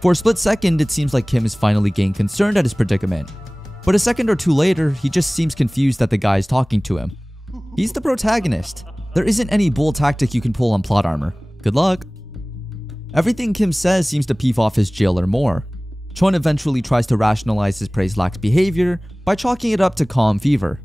For a split second, it seems like Kim is finally getting concerned at his predicament, but a second or two later, he just seems confused that the guy is talking to him. He's the protagonist. There isn't any bull tactic you can pull on plot armor. Good luck. Everything Kim says seems to peeve off his jailer more. Chun eventually tries to rationalize his praise lax behavior by chalking it up to calm fever.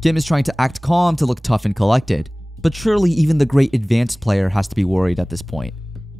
Kim is trying to act calm to look tough and collected, but surely even the great advanced player has to be worried at this point.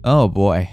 Oh boy.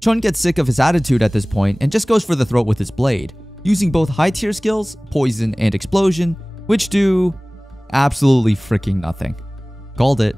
Chun gets sick of his attitude at this point and just goes for the throat with his blade, using both high tier skills, poison, and explosion, which do absolutely freaking nothing. Called it.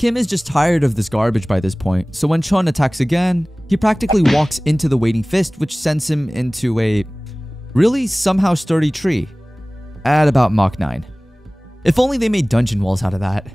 Kim is just tired of this garbage by this point, so when Chun attacks again, he practically walks into the waiting fist which sends him into a really somehow sturdy tree at about Mach 9. If only they made dungeon walls out of that.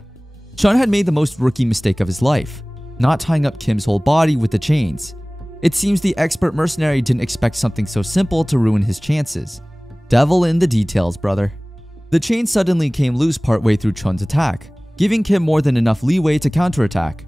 Chun had made the most rookie mistake of his life, not tying up Kim's whole body with the chains. It seems the expert mercenary didn't expect something so simple to ruin his chances. Devil in the details, brother. The chain suddenly came loose partway through Chun's attack, giving Kim more than enough leeway to counterattack.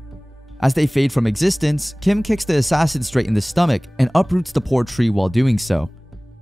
As they fade from existence, Kim kicks the assassin straight in the stomach and uproots the poor tree while doing so.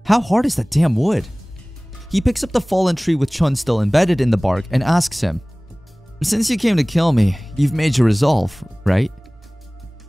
How hard is that damn wood? He picks up the fallen tree with Chun still embedded in the bark and asks him, Since you came to kill me, you've made your resolve, right?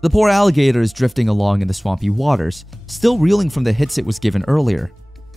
The poor alligator is drifting along in the swampy waters, still reeling from the hits it was given earlier.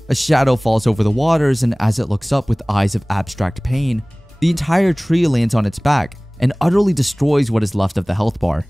A shadow falls over the waters, and as it looks up with eyes of abstract pain, the entire tree lands on its back and utterly destroys what is left of the health bar.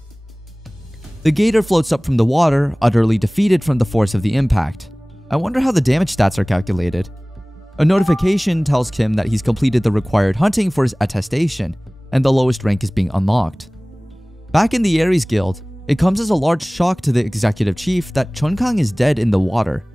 The gator floats up from the water, utterly defeated from the force of the impact. I wonder how the damage stats are calculated. A notification tells Kim that he's completed the required hunting for his attestation, and the lowest rank is being unlocked. Back in the Ares Guild, it comes as a large shock to the executive chief that Chun Kang is dead in the water.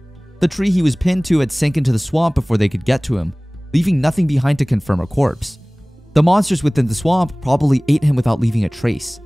The tree he was pinned to had sank into the swamp before they could get to him, leaving nothing behind to confirm a corpse. The monsters within the swamp probably ate him without leaving a trace.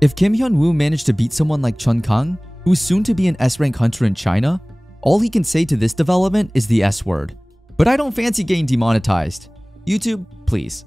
If Kim Hyun Woo managed to beat someone like Chun Kang, who's soon to be an S-rank hunter in China, all he can say to this development is the S word. But I don't fancy getting demonetized. YouTube, please.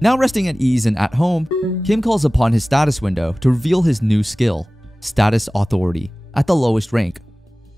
Now resting at ease and at home, Kim calls upon his status window to reveal his new skill, Status Authority, at the lowest rank.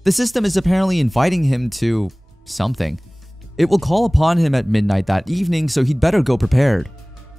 The system is apparently inviting him to something. It will call upon him at midnight that evening, so he'd better go prepared.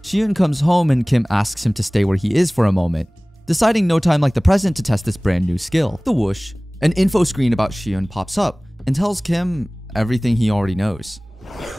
Shion comes home and Kim asks him to stay where he is for a moment, deciding no time like the present to test this brand new skill. The whoosh, an info screen about Shion pops up and tells Kim everything he already knows.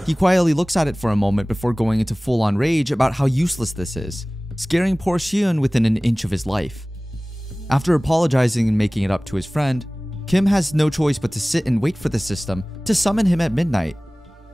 He quietly looks at it for a moment before going into full-on rage about how useless this is, scaring poor Shion within an inch of his life. After apologizing and making it up to his friend, Kim has no choice but to sit and wait for the system to summon him at midnight.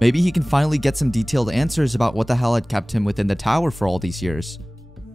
Maybe he can finally get some detailed answers about what the hell had kept him within the tower for all these years.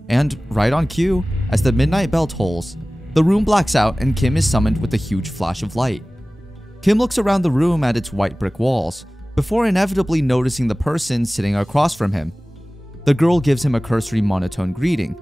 And right on cue, as the midnight bell tolls, the room blacks out and Kim is summoned with a huge flash of light. Kim looks around the room at its white brick walls, before inevitably noticing the person sitting across from him. The girl gives him a cursory monotone greeting,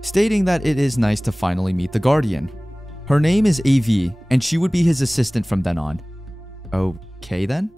stating that it is nice to finally meet the Guardian. Her name is AV, and she would be his assistant from then on. Okay then?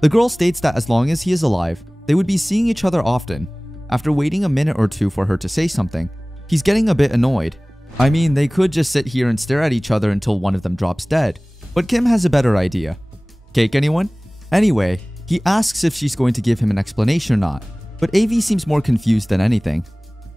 The girl states that as long as he is alive, they would be seeing each other often. After waiting a minute or two for her to say something, he's getting a bit annoyed. I mean, they could just sit here and stare at each other until one of them drops dead, but Kim has a better idea. Cake anyone? Anyway, he asks if she's going to give him an explanation or not, but AV seems more confused than anything.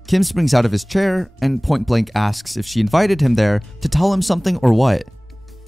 Kim springs out of his chair and point blank asks if she invited him there to tell him something or what.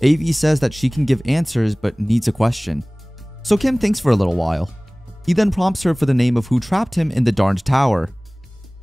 AV says that she can give answers but needs a question. So Kim thinks for a little while. He then prompts her for the name of who trapped him in the darned tower.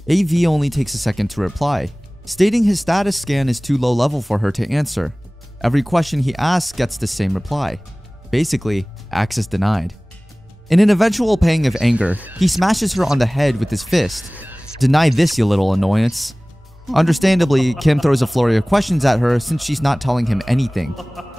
AV only takes a second to reply, stating his status scan is too low level for her to answer. Every question he asks gets the same reply. Basically, access denied. In an eventual pang of anger, he smashes her on the head with his fist. Deny this, you little annoyance. Understandably, Kim throws a flurry of questions at her since she's not telling him anything.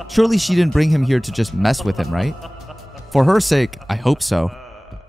Surely she didn't bring him here to just mess with him, right? For her sake, I hope so.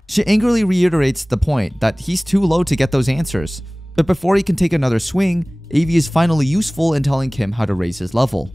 She angrily reiterates the point that he's too low to get those answers, but before he can take another swing, AV is finally useful in telling Kim how to raise his level.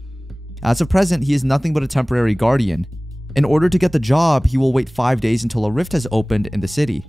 As of present, he is nothing but a temporary guardian. In order to get the job, he will wait 5 days until a rift has opened in the city.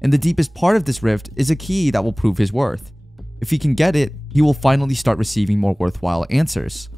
And the deepest part of this rift is a key that will prove his worth. If he can get it, he will finally start receiving more worthwhile answers.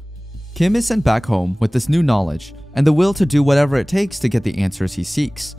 Kim is sent back home with this new knowledge and the will to do whatever it takes to get the answers he seeks.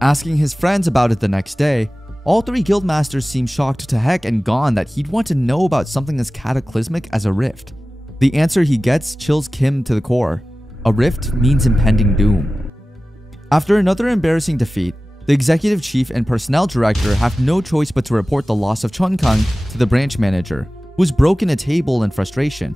Asking his friends about it the next day, all three guildmasters seem shocked to heck and gone that he'd want to know about something as cataclysmic as a rift. The answer he gets chills Kim to the core. A rift means impending doom. After another embarrassing defeat, the executive chief and personnel director have no choice but to report the loss of Chun Kang to the branch manager, who's broken a table in frustration.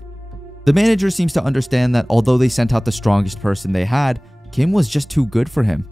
The manager seems to understand that although they sent out the strongest person they had, Kim was just too good for him.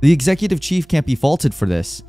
The executive chief can't be faulted for this.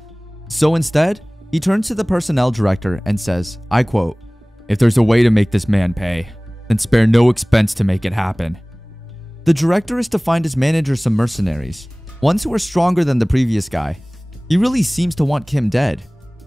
So instead, he turns to the personnel director and says, I quote, If there's a way to make this man pay, then spare no expense to make it happen. The director is to find his manager some mercenaries, ones who are stronger than the previous guy. He really seems to want Kim dead.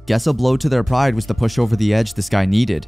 Guess a blow to their pride was the push over the edge this guy needed.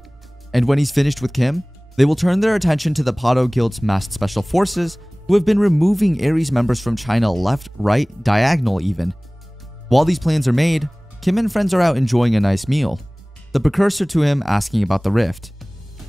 And when he's finished with Kim, they will turn their attention to the Pado Guild's masked special forces who have been removing Ares members from China left, right, diagonal even. While these plans are made, Kim and friends are out enjoying a nice meal. The precursor to him asking about the rift.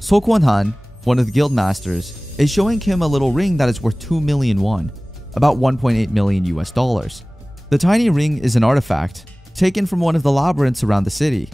So Kwon Han, one of the guild masters, is showing Kim a little ring that is worth 2 million won. about 1.8 million US dollars. The tiny ring is an artifact, taken from one of the labyrinths around the city.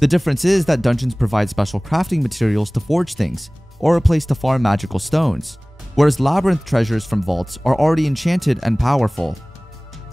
The difference is that dungeons provide special crafting materials to forge things, or a place to farm magical stones, whereas labyrinth treasures from vaults are already enchanted and powerful.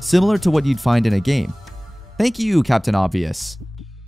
Similar to what you'd find in a game. Thank you, Captain Obvious.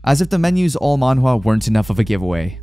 As if the menu's all manhwa weren't enough of a giveaway.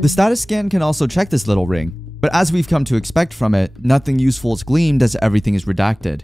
The status scan can also check this little ring, but as we've come to expect from it, nothing useful is gleamed as everything is redacted.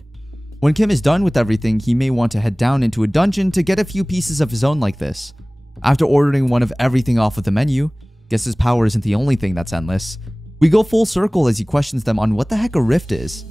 When Kim is done with everything, he may want to head down into a dungeon to get a few pieces of his own like this. After ordering one of everything off of the menu, guess his power isn't the only thing that's endless, we go full circle as he questions them on what the heck a rift is.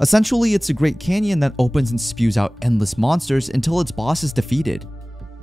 Essentially, it's a great canyon that opens and spews out endless monsters until its boss is defeated.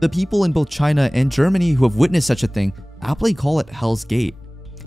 The people in both China and Germany who have witnessed such a thing aptly call it Hell's Gate.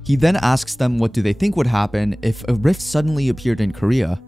He then asks them what do they think would happen if a rift suddenly appeared in Korea,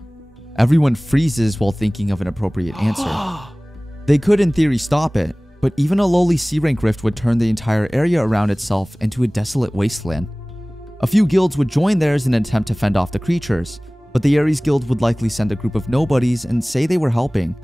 Everyone freezes while thinking of an appropriate answer. they could in theory stop it, but even a lowly C-rank rift would turn the entire area around itself into a desolate wasteland. A few guilds would join theirs in an attempt to fend off the creatures, but the Ares Guild would likely send a group of nobodies and say they were helping.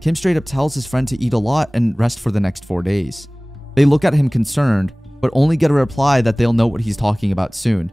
Kim straight up tells his friend to eat a lot and rest for the next four days. They look at him concerned, but only get a reply that they'll know what he's talking about soon.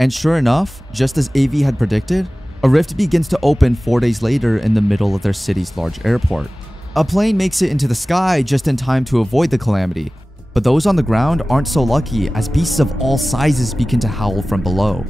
And sure enough, just as AV had predicted, a rift begins to open four days later in the middle of their city's large airport. A plane makes it into the sky just in time to avoid the calamity, but those on the ground aren't so lucky as beasts of all sizes begin to howl from below.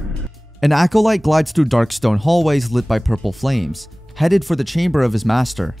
An acolyte glides through dark stone hallways lit by purple flames, headed for the chamber of his master.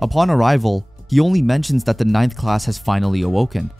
Upon arrival, he only mentions that the ninth class has finally awoken.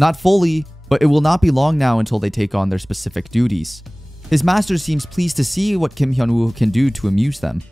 Not fully, but it will not be long now until they take on their specific duties. His master seems pleased to see what Kim Hyun-woo can do to amuse them.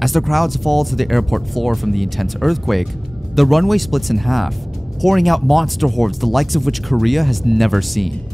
As the crowds fall to the airport floor from the intense earthquake, the runway splits in half, pouring out monster hordes the likes of which Korea has never seen.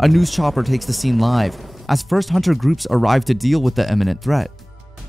A news chopper takes the scene live as first hunter groups arrive to deal with the imminent threat.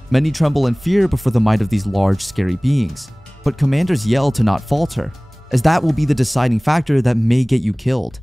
Many tremble in fear before the might of these large, scary beings, but commanders yell to not falter, as that will be the deciding factor that may get you killed.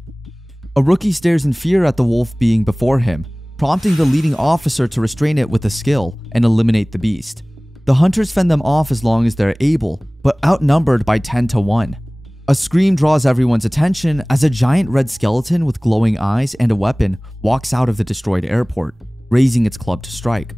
A rookie stares in fear at the wolf being before him, prompting the leading officer to restrain it with a skill and eliminate the beast. The hunters fend them off as long as they're able, but outnumbered by 10 to 1. A scream draws everyone's attention as a giant red skeleton with glowing eyes and a weapon walks out of the destroyed airport, raising its club to strike.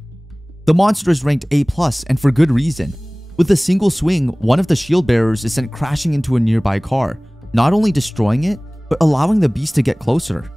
The monster is ranked A+, and for good reason. With a single swing, one of the shield bearers is sent crashing into a nearby car, not only destroying it, but allowing the beast to get closer.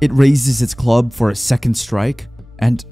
It raises its club for a second strike and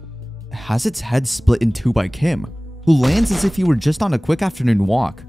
has its head split in two by Kim, who lands as if he were just on a quick afternoon walk.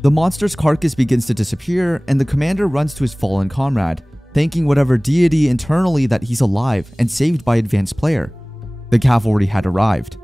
The monster's carcass begins to disappear and the commander runs to his fallen comrade, thanking whatever deity internally that he's alive and saved by advanced player. The cavalry had arrived.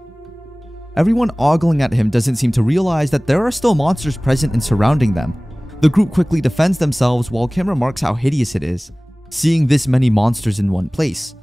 Everyone ogling at him doesn't seem to realize that there are still monsters present and surrounding them. The group quickly defends themselves while Kim remarks how hideous it is, seeing this many monsters in one place.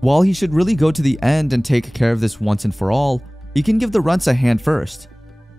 While he should really go to the end and take care of this once and for all, he can give the runts a hand first.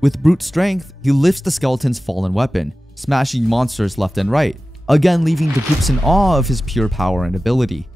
With brute strength, he lifts the skeleton's fallen weapon, smashing monsters left and right, again leaving the groups in awe of his pure power and ability.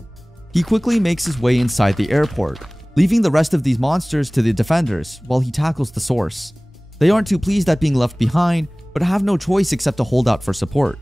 He quickly makes his way inside the airport, leaving the rest of these monsters to the defenders while he tackles the source. They aren't too pleased at being left behind, but have no choice except to hold out for support.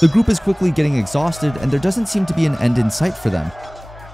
The group is quickly getting exhausted and there doesn't seem to be an end in sight for them.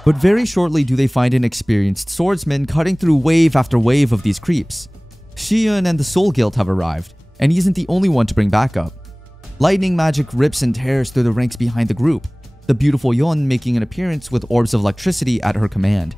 But very shortly do they find an experienced swordsman cutting through wave after wave of these creeps. Shiyun and the Seoul Guild have arrived, and he isn't the only one to bring backup. Lightning magic rips and tears through the ranks behind the group, the beautiful Yon making an appearance with orbs of electricity at her command.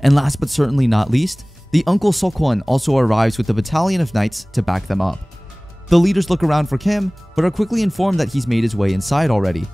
And last but certainly not least, the Uncle Sokwon also arrives with a battalion of knights to back them up. The leaders look around for Kim, but are quickly informed that he's made his way inside already.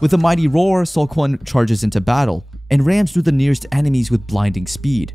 With a mighty roar, Solkwon charges into battle and rams through the nearest enemies with blinding speed.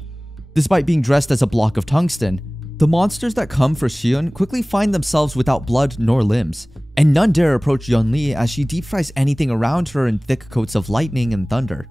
Despite being dressed as a block of tungsten, the monsters that come for Shion quickly find themselves without blood nor limbs, and none dare approach Yun Li as she deep fries anything around her in thick coats of lightning and thunder.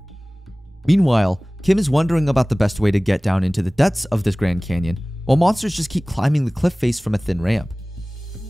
Meanwhile, Kim is wondering about the best way to get down into the depths of this Grand Canyon, while monsters just keep climbing the cliff face from a thin ramp.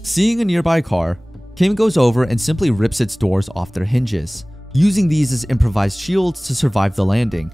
Seeing a nearby car, Kim goes over and simply rips its doors off their hinges, using these as improvised shields to survive the landing.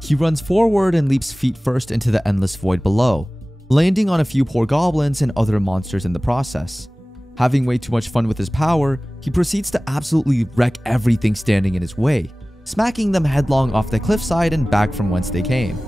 He runs forward and leaps feet first into the endless void below, landing on a few poor goblins and other monsters in the process. Having way too much fun with his power, he proceeds to absolutely wreck everything standing in his way, smacking them headlong off the cliffside and back from whence they came.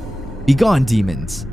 Begone, demons!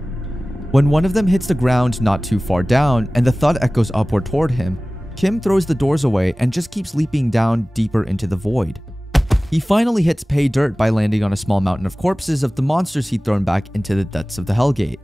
When one of them hits the ground not too far down and the thud echoes upward toward him, Kim throws the doors away and just keeps leaping down deeper into the void. He finally hits pay dirt by landing on a small mountain of corpses of the monsters he'd thrown back into the depths of the Hellgate.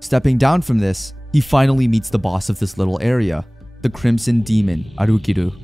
Stepping down from this, he finally meets the boss of this little area, the Crimson Demon, Arukiru,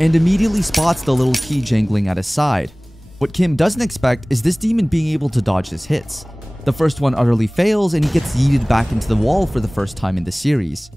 and immediately spots the little key jangling at his side. What Kim doesn't expect is this demon being able to dodge his hits. The first one utterly fails and he gets yeeted back into the wall for the first time in the series.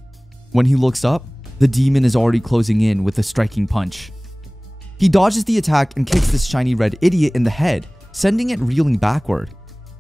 When he looks up, the demon is already closing in with a striking punch. He dodges the attack and kicks this shiny red idiot in the head, sending it reeling backward.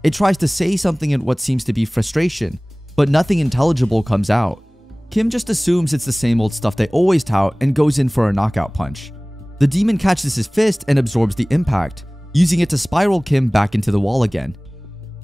It tries to say something in what seems to be frustration, but nothing intelligible comes out. Kim just assumes it's the same old stuff they always tout and goes in for a knockout punch. The demon catches his fist and absorbs the impact, using it to spiral Kim back into the wall again.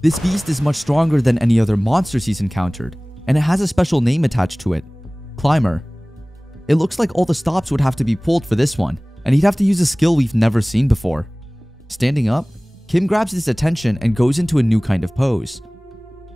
This beast is much stronger than any other monsters he's encountered, and it has a special name attached to it, Climber. It looks like all the stops would have to be pulled for this one, and he'd have to use a skill we've never seen before. Standing up, Kim grabs his attention and goes into a new kind of pose.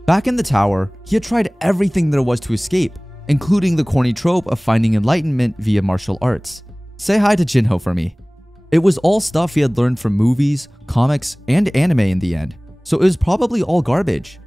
Back in the tower, he had tried everything there was to escape, including the corny trope of finding enlightenment via martial arts. Say hi to Jinho for me. It was all stuff he had learned from movies, comics, and anime in the end, so it was probably all garbage.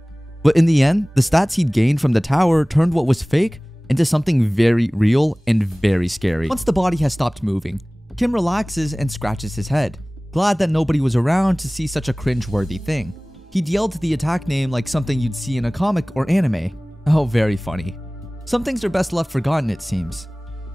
But in the end, the stats he'd gained from the tower turned what was fake into something very real and very scary. Once the body has stopped moving, Kim relaxes and scratches his head, glad that nobody was around to see such a cringe-worthy thing. He'd yelled the attack name like something you'd see in a comic or anime. Oh, very funny. Some things are best left forgotten, it seems.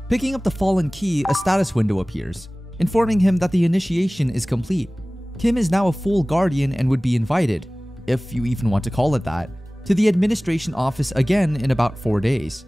Picking up the fallen key, a status window appears, informing him that the initiation is complete. Kim is now a full guardian and would be invited, if you even want to call it that, to the administration office again in about 4 days.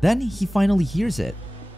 Then he finally hears it,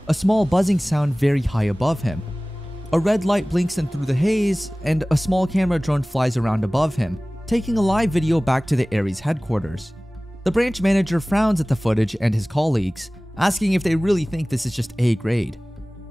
a small buzzing sound very high above him. A red light blinks in through the haze, and a small camera drone flies around above him, taking a live video back to the Ares headquarters. The branch manager frowns at the footage and his colleagues, asking if they really think this is just A grade.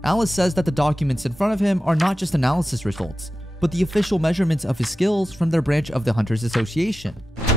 Alice says that the documents in front of him are not just analysis results, but the official measurements of his skills from their branch of the Hunters Association.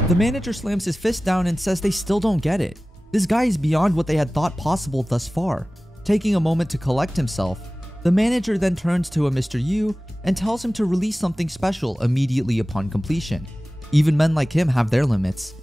The manager slams his fist down and says they still don't get it. This guy is beyond what they had thought possible thus far. Taking a moment to collect himself, the manager then turns to a Mr. Yu and tells him to release something special immediately upon completion. Even men like him have their limits.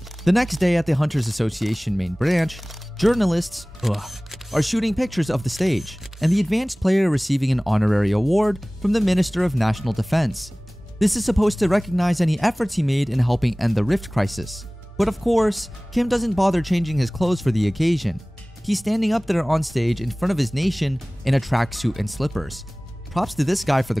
The next day at the Hunters Association main branch, journalists ugh, are shooting pictures of the stage, and the advanced player receiving an honorary award from the Minister of National Defense. This is supposed to recognize any efforts he made in helping end the Rift crisis. But of course, Kim doesn't bother changing his clothes for the occasion. He's standing up there on stage in front of his nation in a tracksuit and slippers. Props to this guy for the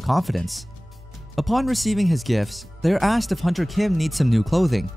confidence. Upon receiving his gifts, they're asked if Hunter Kim needs some new clothing.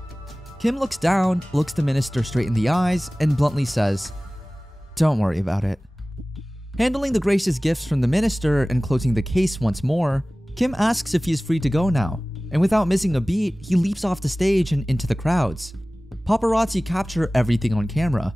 Kim looks down, looks the minister straight in the eyes, and bluntly says, Don't worry about it. Handling the gracious gifts from the minister and closing the case once more, Kim asks if he is free to go now, and without missing a beat, he leaps off the stage and into the crowds. Paparazzi capture everything on camera.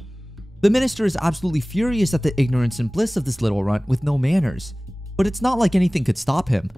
The minister is absolutely furious at the ignorance and bliss of this little runt with no manners, but it's not like anything could stop him.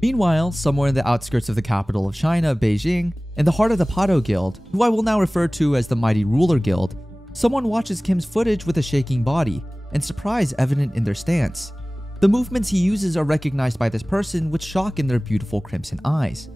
Meanwhile, somewhere in the outskirts of the capital of China, Beijing, in the heart of the Pado Guild, who I will now refer to as the Mighty Ruler Guild, someone watches Kim's footage with a shaking body and surprise evident in their stance. The movements he uses are recognized by this person with shock in their beautiful crimson eyes.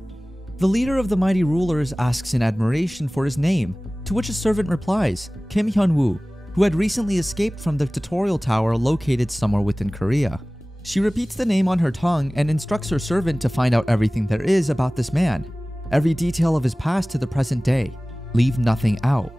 The leader of the mighty rulers asks in admiration for his name, to which a servant replies, Kim Hyun-woo, who had recently escaped from the tutorial tower located somewhere within Korea. She repeats the name on her tongue and instructs her servant to find out everything there is about this man, every detail of his past to the present day, leave nothing out.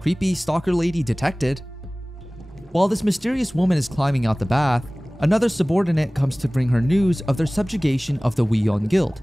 Creepy stalker lady detected. While this mysterious woman is climbing out the bath, another subordinate comes to bring her news of their subjugation of the Weon Guild,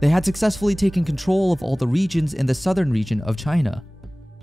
they had successfully taken control of all the regions in the southern region of China.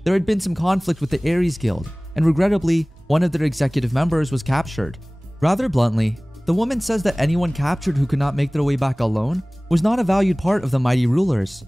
There had been some conflict with the Ares Guild, and regrettably, one of their executive members was captured. Rather bluntly, the woman says that anyone captured who could not make their way back alone was not a valued part of the mighty rulers.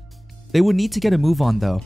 They would need to get a move on though.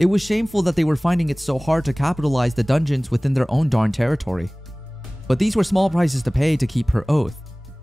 It was shameful that they were finding it so hard to capitalize the dungeons within their own darn territory. But these were small prices to pay to keep her oath.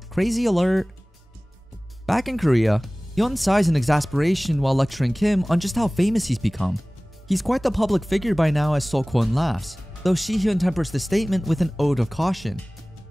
Crazy alert. Back in Korea, Yeon sighs in exasperation while lecturing Kim on just how famous he's become. He's quite the public figure by now as Sokwon laughs, though Shihyun tempers the statement with an ode of caution.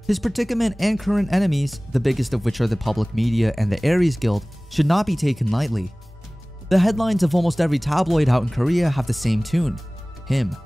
His predicament and current enemies, the biggest of which are the public media and the Ares Guild, should not be taken lightly. The headlines of almost every tabloid out in Korea have the same tune him.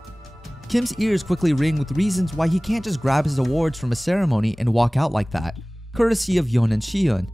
Kim's ears quickly ring with reasons why he can't just grab his awards from a ceremony and walk out like that, courtesy of Yeon and Shihyun.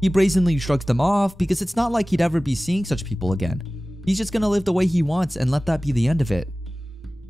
He brazenly shrugs them off because it's not like he'd ever be seeing such people again. He's just gonna live the way he wants and let that be the end of it.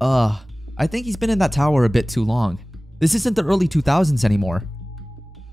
Ugh, I think he's been in that tower a bit too long. This isn't the early 2000s anymore.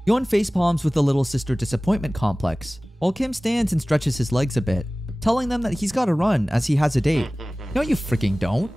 Yeon facepalms with the little sister disappointment complex, while Kim stands and stretches his legs a bit, telling them that he's gotta run as he has a date. No, you freaking don't.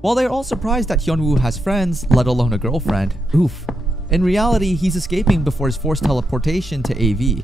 While they're all surprised that Hyunwoo has friends, let alone a girlfriend, oof. In reality, he's escaping before his forced teleportation to AV.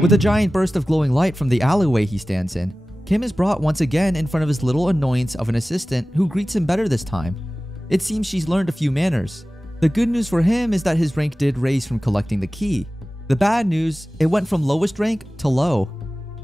With a giant burst of glowing light from the alleyway he stands in, Kim is brought once again in front of his little annoyance of an assistant who greets him better this time. It seems she's learned a few manners. The good news for him is that his rank did raise from collecting the key. The bad news, it went from lowest rank to low.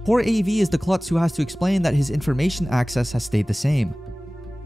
Poor AV is the klutz who has to explain that his information access has stayed the same.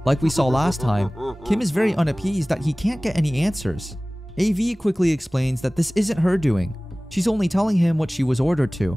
Like we saw last time, Kim is very unappeased that he can't get any answers. AV quickly explains that this isn't her doing, she's only telling him what she was ordered to.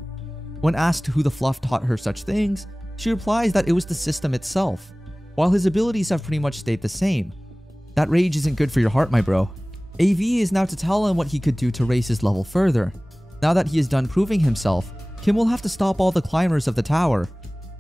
When asked who the fluff taught her such things, she replies that it was the system itself, while his abilities have pretty much stayed the same. That rage isn't good for your heart, my bro. AV is now to tell him what he could do to raise his level further. Now that he is done proving himself, Kim will have to stop all the climbers of the tower.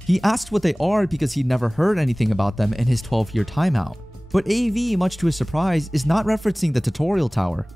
He asked what they are because he'd never heard anything about them in his 12 year timeout. But AV, much to his surprise, is not referencing the tutorial tower.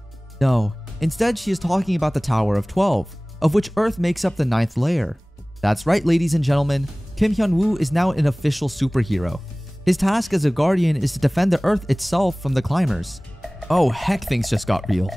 No, instead she is talking about the Tower of 12, of which Earth makes up the ninth layer. That's right ladies and gentlemen, Kim Hyun-woo is now an official superhero. His task as a guardian is to defend the Earth itself from the climbers. Oh heck things just got real.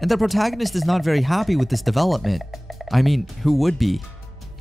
And the protagonist is not very happy with this development. I mean, who would be?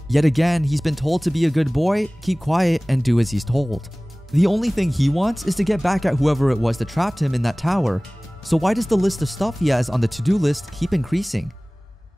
Yet again, he's been told to be a good boy, keep quiet, and do as he's told. The only thing he wants is to get back at whoever it was that trapped him in that tower. So why does the list of stuff he has on the to-do list keep increasing?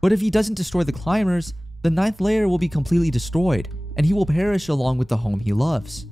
But if he doesn't destroy the climbers, the ninth layer will be completely destroyed, and he will perish along with the home he loves.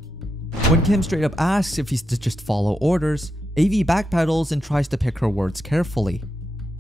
When Kim straight up asks if he's to just follow orders, AV backpedals and tries to pick her words carefully.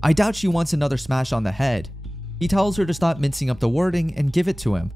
I doubt she wants another smash on the head, he tells her to stop mincing up the wording and give it to him.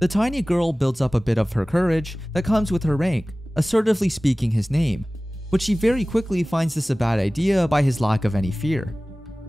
The tiny girl builds up a bit of her courage that comes with her rank, assertively speaking his name, but she very quickly finds this a bad idea by his lack of any fear.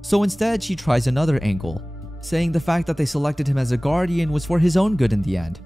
So instead, she tries another angle, saying the fact that they selected him as a guardian was for his own good in the end.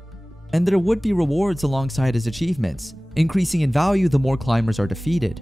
And there would be rewards alongside his achievements, increasing in value the more climbers are defeated.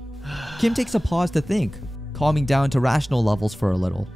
Kim takes a pause to think, calming down to rational levels for a little.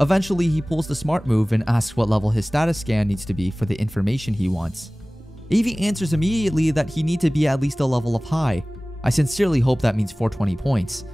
Eventually, he pulls the smart move and asks what level his status scan needs to be for the information he wants. AV answers immediately that he need to be at least a level of high. I sincerely hope that means 420 points.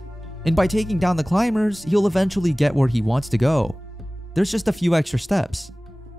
And by taking down the climbers, he'll eventually get where he wants to go. There's just a few extra steps.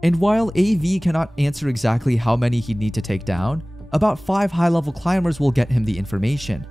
And while AV cannot answer exactly how many he'd need to take down, about 5 high level climbers will get him the information.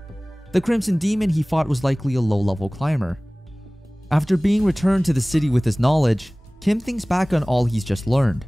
The Crimson Demon he fought was likely a low level climber. After being returned to the city with his knowledge, Kim thinks back on all he's just learned.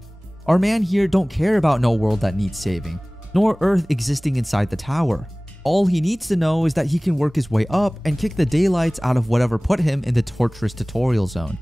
Our man here don't care about no world that needs saving, nor Earth existing inside the tower. All he needs to know is that he can work his way up and kick the daylights out of whatever put him in the torturous tutorial zone.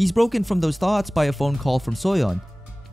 He's broken from those thoughts by a phone call from Soyeon.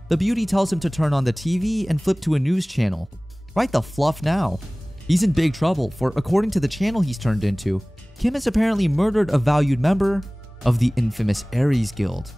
The beauty tells him to turn on the TV and flip to a news channel. Write the fluff now. He's in big trouble, for according to the channel he's turned into, Kim has apparently murdered a valued member of the infamous Ares Guild.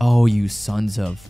Oh, you sons of.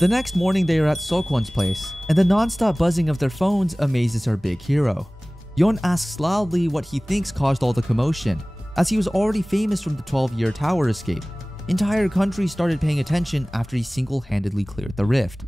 The next morning, they are at Sokwon's place, and the non-stop buzzing of their phones amazes our big hero. Yeon asks loudly what he thinks caused all the commotion, as he was already famous from the 12-year tower escape. Entire countries started paying attention after he single-handedly cleared the rift.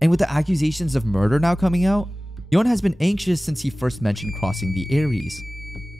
And with the accusations of murder now coming out, Yeon has been anxious since he first mentioned crossing the Ares.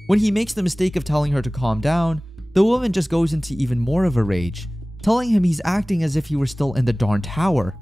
When he makes the mistake of telling her to calm down, the woman just goes into even more of a rage, telling him he's acting as if he were still in the darn tower.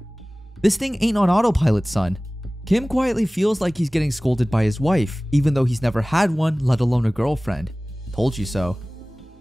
This thing ain't on autopilot, son. Kim quietly feels like he's getting scolded by his wife, even though he's never had one, let alone a girlfriend. Told you so.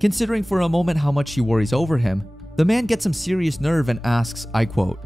Considering for a moment how much she worries over him, the man gets some serious nerve and asks, I quote,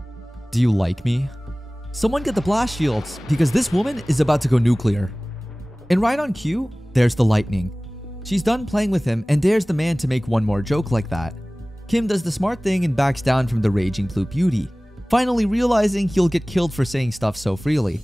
Do you like me? Someone get the blast shields, because this woman is about to go nuclear. And right on cue, there's the lightning. She's done playing with him and dares the man to make one more joke like that. Kim does the smart thing and backs down from the raging blue beauty, finally realizing he'll get killed for saying stuff so freely.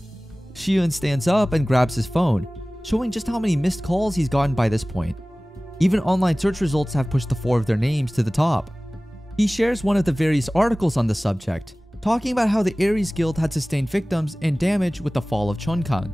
Shion stands up and grabs his phone, showing just how many missed calls he's gotten by this point. Even online search results have pushed the four of their names to the top. He shares one of the various articles on the subject, talking about how the Ares Guild had sustained victims and damage with the fall of Chunkang.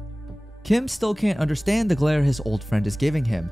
Kim still can't understand the glare his old friend is giving him.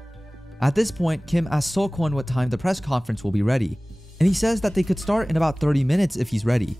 At this point, Kim asks Seokwon what time the press conference will be ready, and he says that they could start in about 30 minutes if he's ready.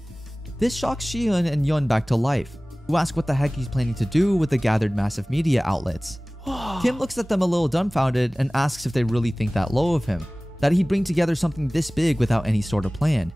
This shocks Shion and Yun back to life, who ask what the heck he's planning to do with the gathered massive media outlets. Kim looks at them a little dumbfounded and asks if they really think that low of him, that he'd bring together something this big without any sort of plan.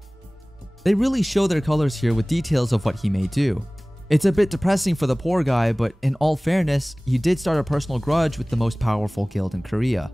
They really show their colors here with details of what he may do. It's a bit depressing for the poor guy, but in all fairness, he did start a personal grudge with the most powerful guild in Korea.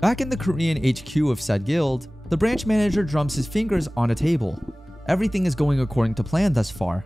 Back in the Korean HQ of said guild, the branch manager drums his fingers on a table. Everything is going according to plan thus far,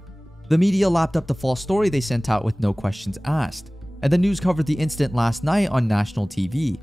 the media lapped up the false story they sent out with no questions asked, and the news covered the incident last night on national TV.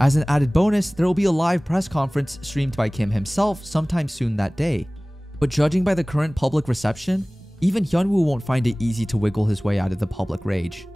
As an added bonus, there will be a live press conference streamed by Kim himself sometime soon that day. But judging by the current public reception, even Hyunwoo won't find it easy to wiggle his way out of the public rage.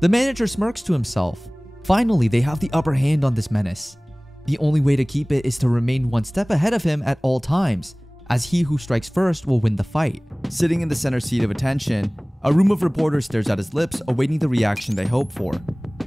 The manager smirks to himself. Finally, they have the upper hand on this menace. The only way to keep it is to remain one step ahead of him at all times as he who strikes first will win the fight. Sitting in the center seat of attention, a room of reporters stares at his lips, awaiting the reaction they hope for.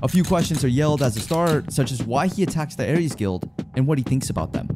A few questions are yelled as a start, such as why he attacks the Ares Guild and what he thinks about them.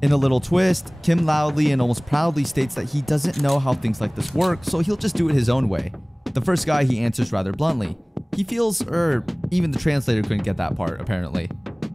In a little twist, Kim loudly and almost proudly states that he doesn't know how things like this work, so he'll just do it his own way. The first guy he answers rather bluntly. He feels, er, even the translator couldn't get that part, apparently.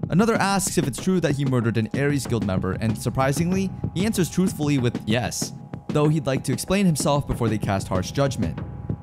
Another asks if it's true that he murdered an Ares Guild member, and surprisingly, he answers truthfully with yes, though he'd like to explain himself before they cast harsh judgment.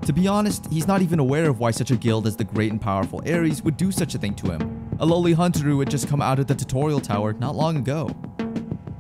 To be honest, he's not even aware of why such a guild as the great and powerful Ares would do such a thing to him, a lowly hunter who had just come out of the tutorial tower not long ago.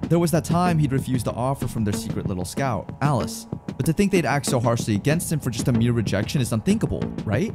There was that time he'd refused the offer from their secret little scout, Alice, but to think they'd act so harshly against him for just a mere rejection is unthinkable, right?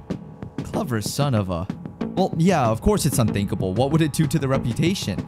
Clever son of a... Well, yeah, of course it's unthinkable. What would it do to the reputation?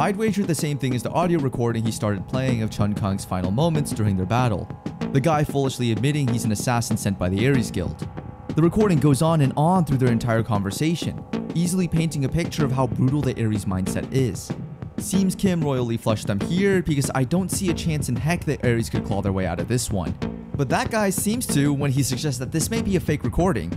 I'd wager the same thing as the audio recording he started playing of Chunkang's final moments during their battle. The guy foolishly admitting he's an assassin sent by the Ares Guild. The recording goes on and on through their entire conversation, easily painting a picture of how brutal the Ares mindset is. Seems Kim royally flushed them here because I don't see a chance in heck that Ares could claw their way out of this one. But that guy seems to when he suggests that this may be a fake recording.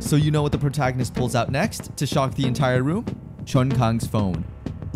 So you know what the protagonist pulls out next to shock the entire room? Chunkang's phone.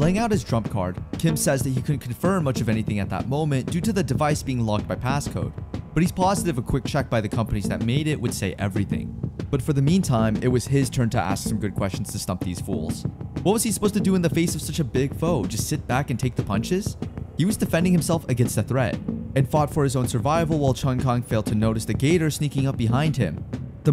Laying out his trump card, Kim says that he couldn't confirm much of anything at that moment due to the device being locked by passcode, but he's positive a quick check by the companies that made it would say everything. But for the meantime, it was his turn to ask some good questions to stump these fools. What was he supposed to do in the face of such a big foe? Just sit back and take the punches? He was defending himself against a threat, and fought for his own survival while Chung Chunkang failed to notice the gator sneaking up behind him. The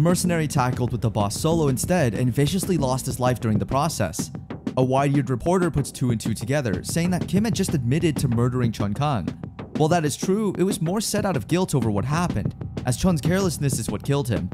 mercenary tackled with the boss solo instead and viciously lost his life during the process. A wide-eared reporter puts two and two together, saying that Kim had just admitted to murdering Chunkang. While that is true, it was more set out of guilt over what happened, as Chun's carelessness is what killed him.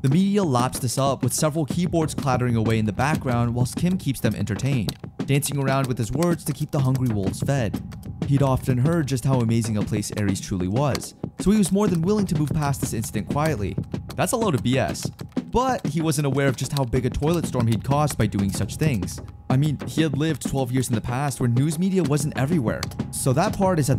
The media laps this up with several keyboards clattering away in the background whilst Kim keeps them entertained, dancing around with his words to keep the hungry wolves fed. He'd often heard just how amazing a place Ares truly was, so he was more than willing to move past this incident quietly. That's a load of BS. But he wasn't aware of just how big a toilet storm he'd caused by doing such things. I mean, he had lived 12 years in the past where news media wasn't everywhere, so that part is at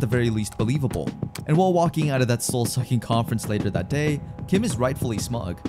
the very least believable. And while walking out of that soul-sucking conference later that day, Kim is rightfully smug.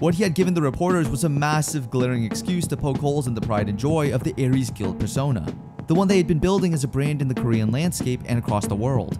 What he had given the reporters was a massive glaring excuse to poke holes in the pride and joy of the Ares Guild persona the one they had been building as a brand in the Korean landscape and across the world.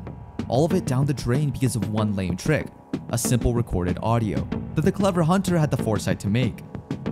All of it down the drain because of one lame trick, a simple recorded audio, that the clever hunter had the foresight to make.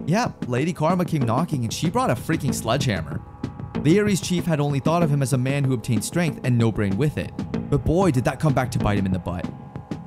Yeah, Lady Karma came knocking and she brought a freaking sledgehammer. The Ares chief had only thought of him as a man who obtained strength and no brain with it, but boy did that come back to bite him in the butt.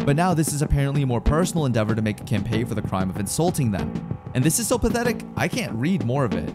But now this is apparently a more personal endeavor to make Kim pay for the crime of insulting them. And this is so pathetic, I can't read more of it.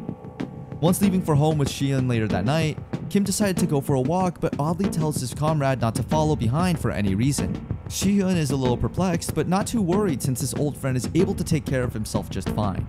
Once leaving for home with Shion later that night, Kim decided to go for a walk but oddly tells his comrade not to follow behind for any reason. Shion is a little perplexed but not too worried since his old friend is able to take care of himself just fine.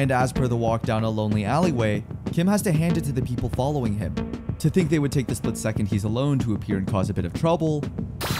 And as per the walk down a lonely alleyway, Kim has to hand it to the people following him. To think they would take the split second he's alone to appear and cause a bit of trouble,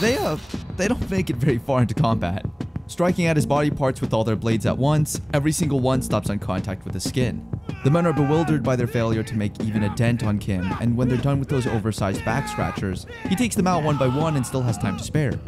they uh, they don't make it very far into combat. Striking at his body parts with all their blades at once, every single one stops on contact with the skin. The men are bewildered by their failure to make even a dent on Kim, and when they're done with those oversized back scratchers, he takes them out one by one and still has time to spare.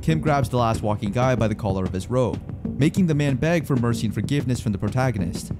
Kim grabs the last walking guy by the collar of his robe, making the man beg for mercy and forgiveness from the protagonist.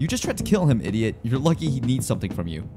You just tried to kill him, idiot. You're lucky he needs something from you.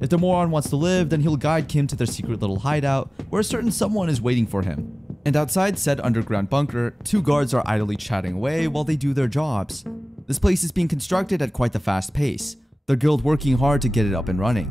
If the moron wants to live, then he'll guide Kim to their secret little hideout, where a certain someone is waiting for him. And outside said underground bunker, two guards are idly chatting away while they do their jobs. This place is being constructed at quite the fast pace, the guild working hard to get it up and running.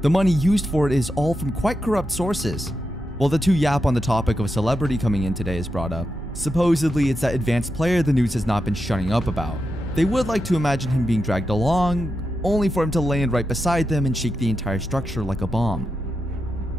The money used for it is all from quite corrupt sources. While the two yap on the topic of a celebrity coming in today is brought up, supposedly it's that advanced player the news has not been shutting up about. They would like to imagine him being dragged along, only for him to land right beside them and shake the entire structure like a bomb.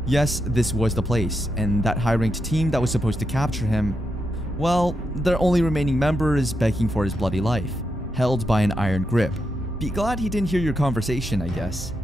Yes, this was the place, and that high-ranked team that was supposed to capture him, well, their only remaining member is begging for his bloody life, held by an iron grip. Be glad he didn't hear your conversation, I guess.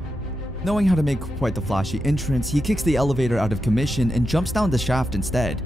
Knowing how to make quite the flashy entrance, he kicks the elevator out of commission and jumps down the shaft instead,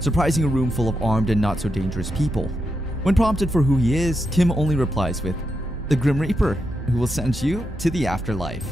surprising a room full of armed and not so dangerous people. When prompted for who he is, Kim only replies with, The Grim Reaper, who will send you to the afterlife.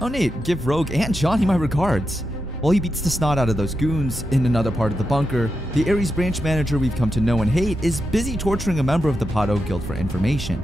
Oh neat, give Rogue and Johnny my regards. While he beats the snot out of those goons, in another part of the bunker, the Ares branch manager we've come to know and hate is busy torturing a member of the Pado Guild for information.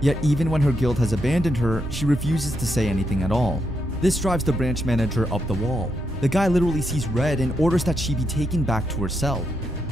Yet even when her guild has abandoned her, she refuses to say anything at all. This drives the branch manager up the wall. The guy literally sees red and orders that she be taken back to her cell.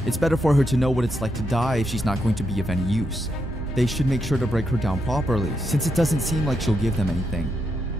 It's better for her to know what it's like to die if she's not going to be of any use. They should make sure to break her down properly, since it doesn't seem like she'll give them anything.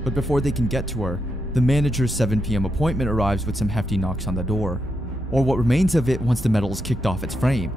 But before they can get to her, the manager's 7pm appointment arrives with some hefty knocks on the door, or what remains of it once the metal is kicked off its frame.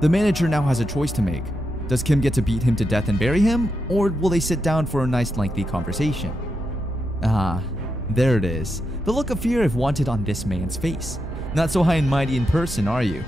The manager now has a choice to make. Does Kim get to beat him to death and bury him, or will they sit down for a nice lengthy conversation? Ah, there it is. The look of fear I've wanted on this man's face. Not so high and mighty in person, are you?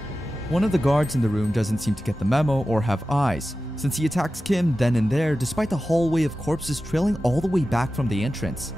One of the guards in the room doesn't seem to get the memo or have eyes, since he attacks Kim then and there despite the hallway of corpses trailing all the way back from the entrance.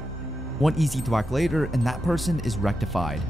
One easy thwack later, and that person is rectified.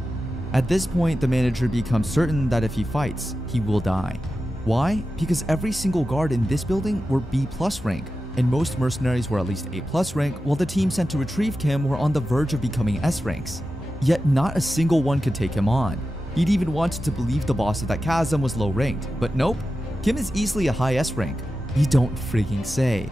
At this point, the manager becomes certain that if he fights, he will die. Why? Because every single guard in this building were B plus rank, and most mercenaries were at least A plus rank, while the team sent to retrieve Kim were on the verge of becoming S ranks. Yet not a single one could take him on. He'd even wanted to believe the boss of that chasm was low ranked, but nope, Kim is easily a high S rank. You don't freaking say.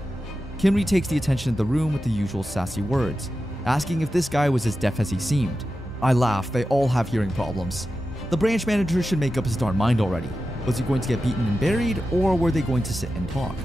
Kim retakes the attention of the room with the usual sassy words asking if this guy was as deaf as he seemed. I laugh, they all have hearing problems. The branch manager should make up his darn mind already. Was he going to get beaten and buried, or were they going to sit and talk?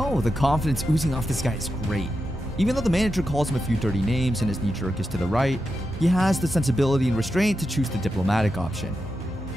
Oh, the confidence oozing off this guy is great. Even though the manager calls him a few dirty names and his knee jerk is to the right, he has the sensibility and restraint to choose the diplomatic option.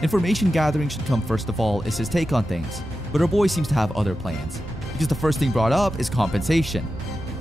Information gathering should come first of all is his take on things, but our boy seems to have other plans, because the first thing brought up is compensation.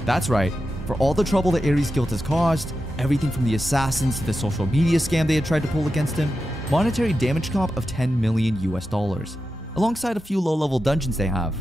That's right, for all the trouble that Ares Guild has caused, everything from the assassins to the social media scam they had tried to pull against him, monetary damage comp of 10 million US dollars, alongside a few low-level dungeons they have.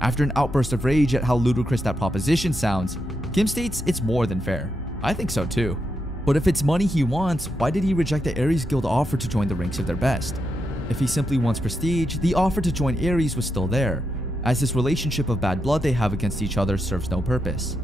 After an outburst of rage at how ludicrous that proposition sounds, Kim states it's more than fair. I think so too. But if it's money he wants, why did he reject the Ares Guild offer to join the ranks of their best? If he simply wants prestige, the offer to join Ares was still there, as this relationship of bad blood they have against each other serves no purpose.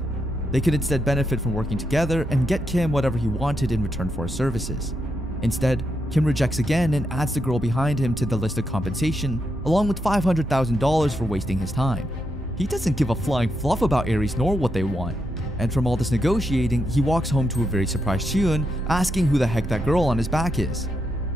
They could instead benefit from working together and get Kim whatever he wanted in return for his services. Instead, Kim rejects again and adds the girl behind him to the list of compensation, along with $500,000 for wasting his time. He doesn't give a flying fluff about Ares nor what they want. And from all this negotiating, he walks home to a very surprised Shion, asking who the heck that girl on his back is.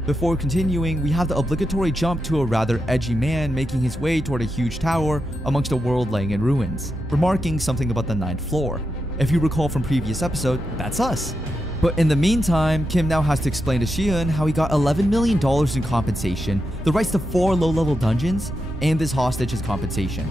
Before continuing, we have the obligatory jump to a rather edgy man making his way toward a huge tower amongst a world laying in ruins, remarking something about the ninth floor. If you recall from previous episode, that's us. But in the meantime, Kim now has to explain to Shion how he got $11 million in compensation, the rights to four low-level dungeons, and this hostage as compensation.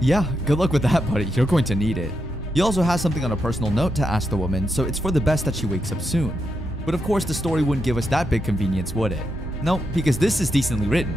Yeah, good luck with that, buddy. You're going to need it. He also has something on a personal note to ask the woman, so it's for the best that she wakes up soon. But of course, the story wouldn't give us that big convenience, would it? No, because this is decently written.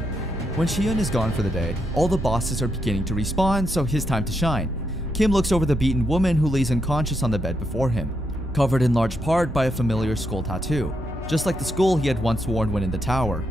When Shion is gone for the day, all the bosses are beginning to respawn, so his time to shine. Kim looks over the beaten woman who lays unconscious on the bed before him, covered in large part by a familiar skull tattoo, just like the skull he had once worn when in the tower.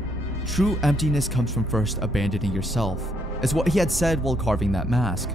True emptiness comes from first abandoning yourself, is what he had said while carving that mask.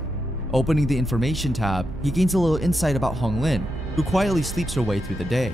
Opening the information tab, he gains a little insight about Hong Lin, who quietly sleeps her way through the day.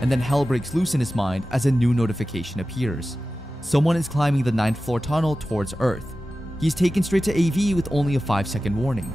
And then hell breaks loose in his mind as a new notification appears. Someone is climbing the 9th floor tunnel towards Earth. He's taken straight to AV with only a 5 second warning.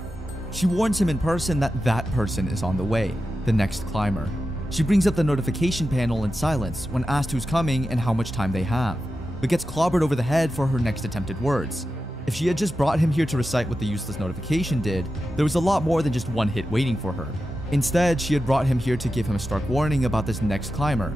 She warns him in person that that person is on the way, the next climber. She brings up the notification panel in silence when asked who's coming and how much time they have, but gets clobbered over the head for her next attempted words. If she had just brought him here to recite what the useless notification did, there was a lot more than just one hit waiting for her. Instead, she had brought him here to give him a stark warning about this next climber.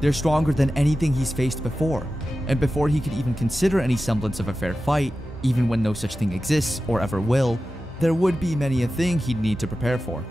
They're stronger than anything he's faced before, and before he could even consider any semblance of a fair fight, even when no such thing exists or ever will, there would be many a thing he'd need to prepare for.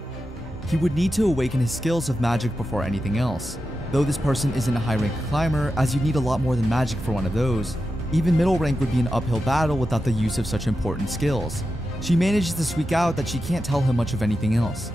He would need to awaken his skills of magic before anything else. Though this person isn't a high rank climber, as you'd need a lot more than magic for one of those, even middle rank would be an uphill battle without the use of such important skills. She manages to squeak out that she can't tell him much of anything else.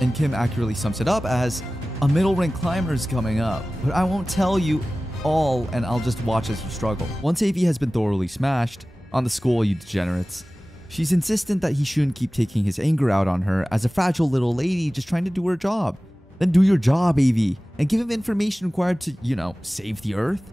And Kim accurately sums it up as, a middle rank climber is coming up, but I won't tell you all and I'll just watch as you struggle. Once AV has been thoroughly smashed, on the school you degenerates, she's insistent that he shouldn't keep taking his anger out on her as a fragile little lady just trying to do her job. Then do your job, AV, and give him information required to, you know, save the earth.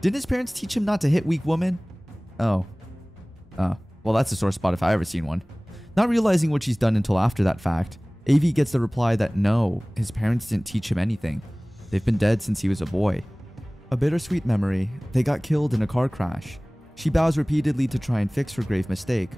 Didn't his parents teach him not to hit weak women? Oh. Oh. Well, that's a sore spot if I ever seen one. Not realizing what she's done until after that fact, AV gets the reply that no, his parents didn't teach him anything. They've been dead since he was a boy. A bittersweet memory, they got killed in a car crash. She bows repeatedly to try and fix her grave mistake,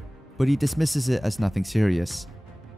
but he dismisses it as nothing serious.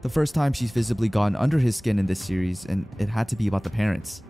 The first time she's visibly gotten under his skin in this series, and it had to be about the parents.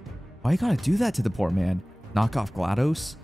Why you gotta do that to the poor man? Knock off GLaDOS?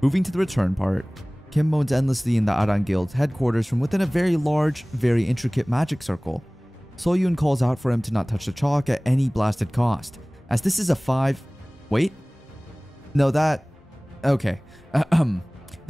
Moving to the return part, Kim moans endlessly in the Aran Guild's headquarters from within a very large, very intricate magic circle. Soyun calls out for him to not touch the chalk at any blasted cost, as this is a 5... Wait? No, that... Okay. Ahem. Um,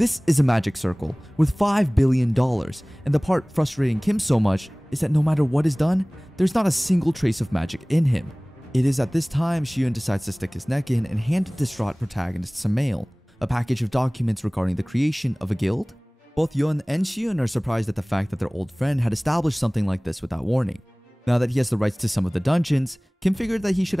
This is a magic circle with $5 billion, and the part frustrating Kim so much is that no matter what is done, there's not a single trace of magic in him. It is at this time Shion decides to stick his neck in and hand the distraught protagonist some mail, a package of documents regarding the creation of a guild. Both Yun and Shion are surprised at the fact that their old friend had established something like this without warning. Now that he has the rights to some of the dungeons, Kim figured that he should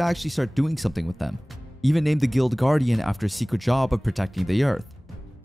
actually start doing something with them. Even named the guild guardian after a secret job of protecting the earth.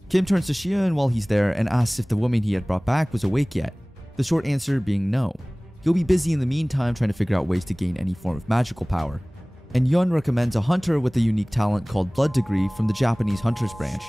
Kim turns to Shion while he's there and asks if the woman he had brought back was awake yet, the short answer being no. He'll be busy in the meantime trying to figure out ways to gain any form of magical power and Yun recommends a hunter with a unique talent called Blood Degree from the Japanese Hunters branch.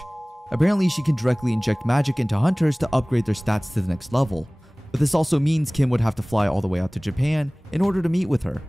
Apparently, she can directly inject magic into hunters to upgrade their stats to the next level, but this also means Kim would have to fly all the way out to Japan in order to meet with her.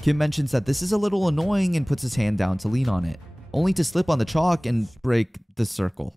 Kim mentions that this is a little annoying and puts his hand down to lean on it, only to slip on the chalk and break the circle.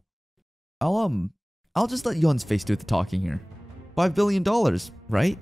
I'll, um, I'll just let Yon's face do the talking here. $5 billion, right?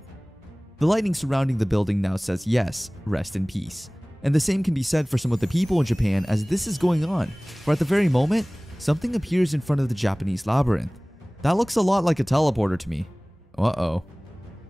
The lightning surrounding the building now says yes, rest in peace. And the same can be said for some of the people in Japan as this is going on, for at the very moment, something appears in front of the Japanese labyrinth. That looks a lot like a teleporter to me. Uh-oh.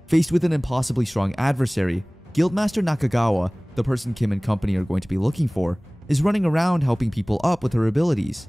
Faced with an impossibly strong adversary, Guildmaster Nakagawa, the person Kim and company are going to be looking for, is running around helping people up with her abilities.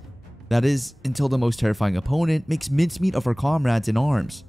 That is, until the most terrifying opponent makes mincemeat of her comrades in arms.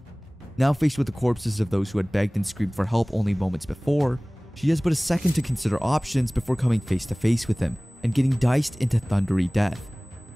Now faced with the corpses of those who had begged and screamed for help only moments before, she has but a second to consider options before coming face to face with him and getting diced into thundery death.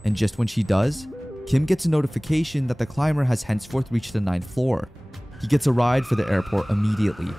And just when she does, Kim gets a notification that the climber has henceforth reached the 9th floor. He gets a ride for the airport immediately.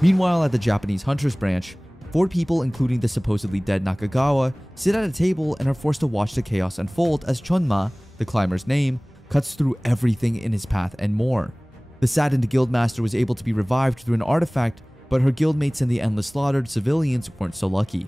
Meanwhile, at the Japanese Hunters branch, four people including the supposedly dead Nakagawa sit at a table and are forced to watch the chaos unfold as Chunma, the climber's name, cuts through everything in his path and more. The saddened guildmaster was able to be revived through an artifact but her guildmates and the endless slaughtered civilians weren't so lucky.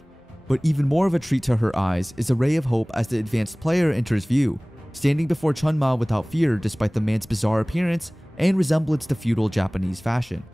But even more of a treat to her eyes is a ray of hope as the advanced player enters view, standing before Chunma without fear despite the man's bizarre appearance and resemblance to feudal Japanese fashion.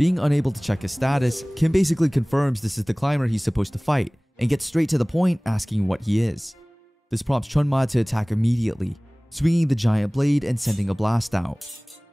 Being unable to check his status, Kim basically confirms this is the climber he's supposed to fight, and gets straight to the point asking what he is. This prompts Chunma to attack immediately, swinging the giant blade and sending a blast out.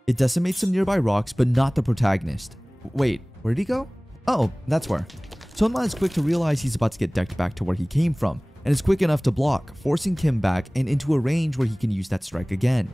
It decimates some nearby rocks, but not the protagonist. Wait, where did he go? Oh, that's where. Chunma is quick to realize he's about to get decked back to where he came from, and is quick enough to block, forcing Kim back and into a range where he can use that strike again.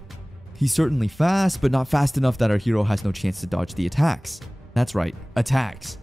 He's certainly fast, but not fast enough that our hero has no chance to dodge the attacks. That's right, attacks.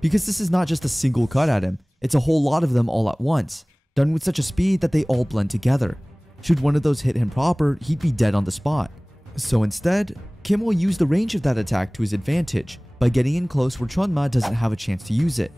Because this is not just a single cut at him, it's a whole lot of them all at once, done with such a speed that they all blend together. Should one of those hit him proper, he'd be dead on the spot. So instead, Kim will use the range of that attack to his advantage by getting in close where Chunma doesn't have a chance to use it.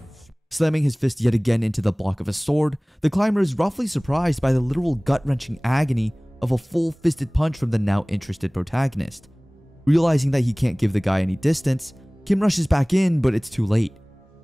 Slamming his fist yet again into the block of a sword, the climber is roughly surprised by the literal gut-wrenching agony of a full-fisted punch from the now interested protagonist. Realizing that he can't give the guy any distance, Kim rushes back in, but it's too late.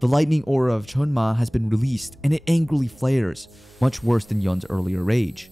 The lightning aura of Chunma has been released and it angrily flares, much worse than Yun's earlier rage.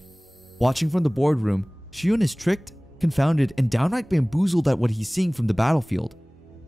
Watching from the boardroom, Shion is tricked, confounded, and downright bamboozled at what he's seeing from the battlefield.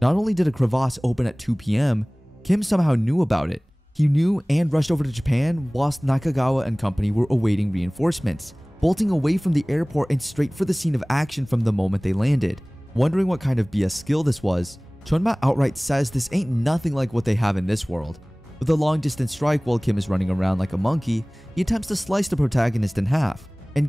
Not only did a crevasse open at 2 p.m., Kim somehow knew about it. He knew and rushed over to Japan whilst Nakagawa and company were awaiting reinforcements, bolting away from the airport and straight for the scene of action from the moment they landed. Wondering what kind of BS skill this was, Chunma outright says this ain't nothing like what they have in this world. With a long distance strike while Kim is running around like a monkey, he attempts to slice the protagonist in half, and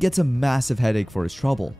gets a massive headache for his trouble.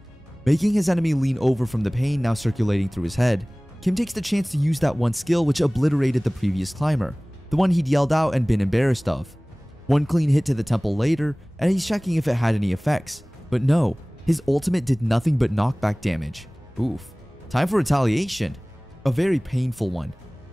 Making his enemy lean over from the pain now circulating through his head, Kim takes the chance to use that one skill which obliterated the previous climber, the one he'd yelled out and been embarrassed of. One clean hit to the temple later, and he's checking if it had any effects, but no, his ultimate did nothing but knockback damage. Oof. Time for retaliation a very painful one.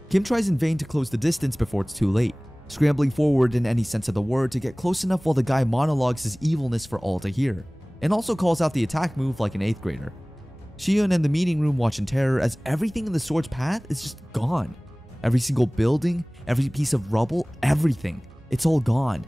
Kim tries in vain to close the distance before it's too late, scrambling forward in any sense of the word to get close enough while the guy monologues his evilness for all to hear, and also calls out the attack move like an 8th grader. Shion and the meeting room watch in terror as everything in the sword's path is just gone. Every single building, every piece of rubble, everything. It's all gone.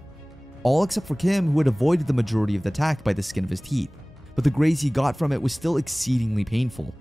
All except for Kim who had avoided the majority of the attack by the skin of his teeth, but the graze he got from it was still exceedingly painful.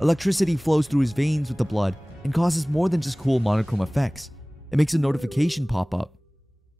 Electricity flows through his veins with the blood and causes more than just cool monochrome effects. It makes a notification pop up.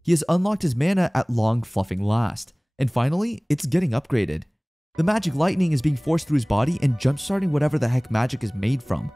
He has unlocked his mana at long fluffing last, and finally, it's getting upgraded. The magic lightning is being forced through his body and jumpstarting whatever the heck magic is made from.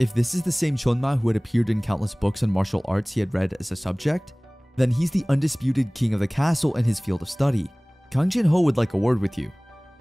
If this is the same Chunma who had appeared in countless books on martial arts he had read as a subject, then he's the undisputed king of the castle in his field of study. Kang Jin Ho would like a word with you.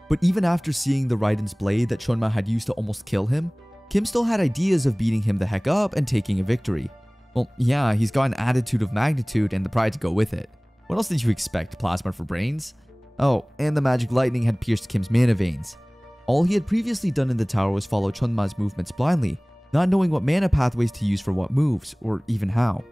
But even after seeing the Raiden's blade that Chunma had used to almost kill him, Kim still had ideas of beating him the heck up and taking a victory. Well, yeah, he's got an attitude of magnitude and the pride to go with it. What else did you expect, plasma for brains? Oh, and the magic lightning had pierced Kim's mana veins. All he had previously done in the tower was follow Chunma's movements blindly, not knowing what mana pathways to use for what moves, or even how.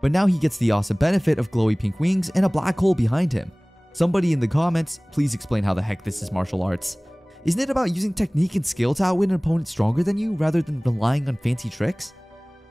But now he gets the awesome benefit of glowy pink wings and a black hole behind him. Somebody in the comments, please explain how the heck this is martial arts. Isn't it about using technique and skill to outwit an opponent stronger than you rather than relying on fancy tricks?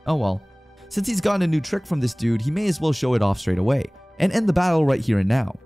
Oh well. Since he's gotten a new trick from this dude, he may as well show it off straight away, and end the battle right here and now.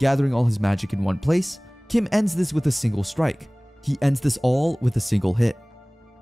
Gathering all his magic in one place, Kim ends this with a single strike. He ends this all with a single hit.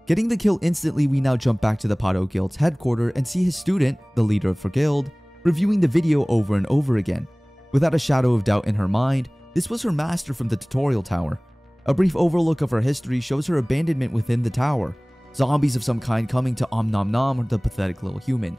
Getting the kill instantly, we now jump back to the Pado Guild's headquarters and see his student, the leader of her guild, reviewing the video over and over again, Without a shadow of doubt in her mind, this was her master from the tutorial tower. A brief overlook of her history shows her abandonment within the tower, zombies of some kind coming to Om Nom Nom the pathetic little human,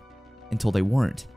until they weren't.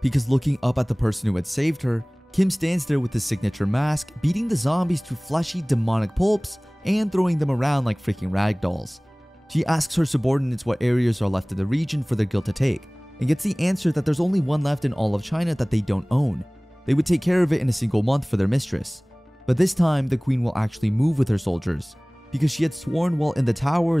Because looking up at the person who had saved her, Kim stands there with his signature mask, beating the zombies to fleshy demonic pulps and throwing them around like freaking rag dolls. She asks her subordinates what areas are left in the region for their guild to take, and gets the answer that there's only one left in all of China that they don't own, they would take care of it in a single month for their mistress. But this time, the queen will actually move with her soldiers, because she had sworn while in the tower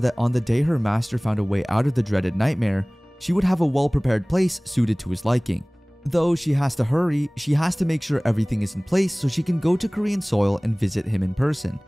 that on the day her master found a way out of the dreaded nightmare, she would have a well-prepared place suited to his liking. Though she has to hurry, she has to make sure everything is in place so she can go to Korean soil and visit him in person.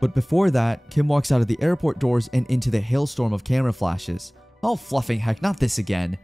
But before that, Kim walks out of the airport doors and into the hailstorm of camera flashes. Oh fluffing heck, not this again.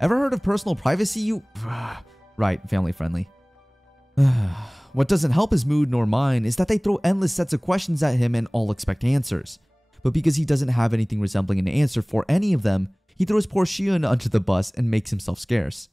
Ever heard of personal privacy, you... right, family friendly. what doesn't help his mood nor mine is that they throw endless sets of questions at him and all expect answers. But because he doesn't have anything resembling an answer for any of them, he throws poor Shion under the bus and makes himself scarce.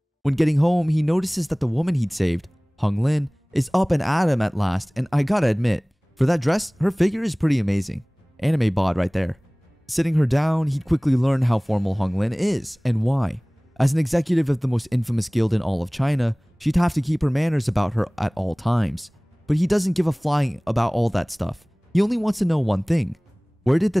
When getting home, he notices that the woman he'd saved, Hung Lin, is up and at him at last, and I gotta admit, for that dress, her figure is pretty amazing. Anime bod right there. Sitting her down, he'd quickly learn how formal Hung Lin is and why. As an executive of the most infamous guild in all of China, she'd have to keep her manners about her at all times. But he doesn't give a flying about all that stuff. He only wants to know one thing. Where did the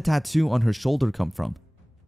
tattoo on her shoulder come from?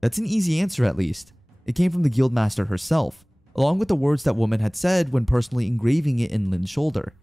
That's an easy answer at least. It came from the guildmaster herself, along with the words that woman had said when personally engraving it in Lin's shoulder.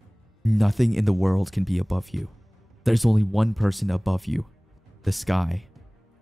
Nothing in the world can be above you. There's only one person above you. The sky.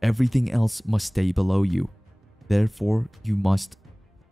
Everything else must stay below you. Therefore, you must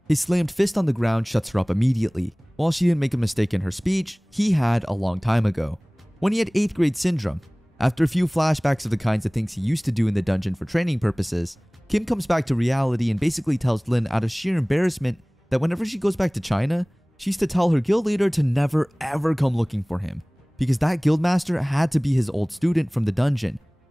his slammed fist on the ground shuts her up immediately. While she didn't make a mistake in her speech, he had a long time ago. When he had 8th grade syndrome. After a few flashbacks of the kinds of things he used to do in the dungeon for training purposes, Kim comes back to reality and basically tells Lin out of sheer embarrassment that whenever she goes back to China, she's to tell her guild leader to never ever come looking for him. Because that guildmaster had to be his old student from the dungeon,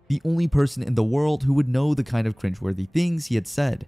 the only person in the world who would know the kind of cringeworthy things he had said.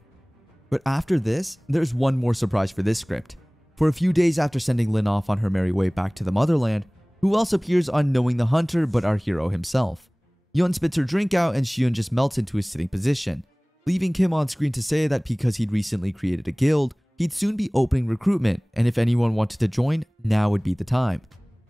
But after this, there's one more surprise for this script. For a few days after sending Lin off on her merry way back to the motherland, who else appears on Knowing the Hunter but our hero himself? Yun spits her drink out and Shion just melts into his sitting position, leaving Kim on screen to say that because he'd recently created a guild, he'd soon be opening recruitment, and if anyone wanted to join, now would be the time.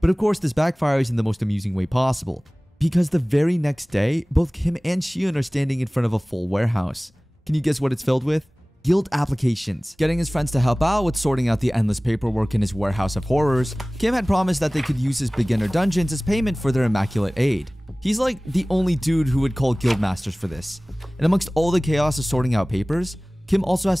But of course, this backfires in the most amusing way possible, because the very next day, both Kim and Shion are standing in front of a full warehouse. Can you guess what it's filled with? Guild applications. Getting his friends to help out with sorting out the endless paperwork in his warehouse of horrors, Kim had promised that they could use his beginner dungeons as payment for their immaculate aid. He's like the only dude who would call guild masters for this. And amongst all the chaos of sorting out papers, Kim also has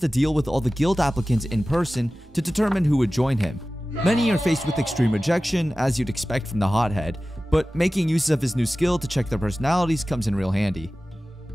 to deal with all the guild applicants in person to determine who would join him. Many are faced with extreme rejection, as you'd expect from the hothead, but making use of his new skill to check their personalities comes in real handy.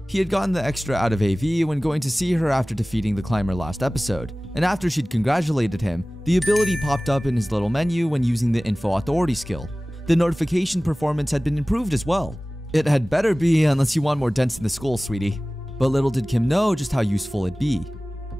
He had gotten the extra out of AV when going to see her after defeating the climber last episode, and after she'd congratulated him, the ability popped up in his little menu when using the Info Authority skill. The notification performance had been improved as well. It had better be unless you want more dents in the skull, sweetie. But little did Kim know just how useful it'd be.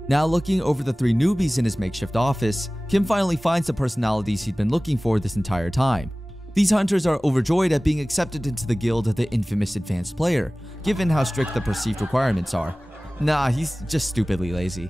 Now looking over the three newbies in his makeshift office, Kim finally finds the personalities he'd been looking for this entire time. These hunters are overjoyed at being accepted into the guild of the infamous advanced player, given how strict the perceived requirements are. Nah, he's just stupidly lazy.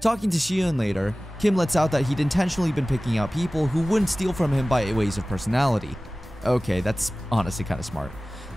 Talking to Shion later, Kim lets out that he'd intentionally been picking out people who wouldn't steal from him by ways of personality. Okay, that's honestly kinda smart.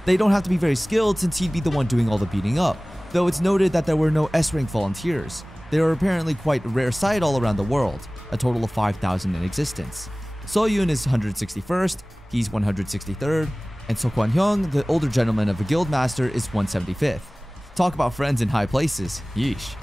They don't have to be very skilled since he'd be the one doing all the beating up, though it's noted that there were no S-rank volunteers. They are apparently quite a rare sight all around the world, a total of 5,000 in existence. Soyun is 161st, he's 163rd, and Sokwan Hyung, the older gentleman of a guildmaster, is 175th. Talk about friends in high places, yeesh.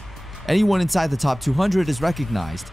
Anyone inside the top 200 is recognized,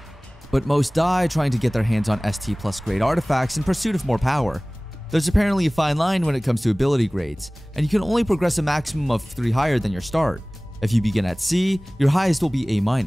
but most die trying to get their hands on ST plus grade artifacts in pursuit of more power. There's apparently a fine line when it comes to ability grades, and you can only progress a maximum of 3 higher than your start. If you begin at C, your highest will be A-.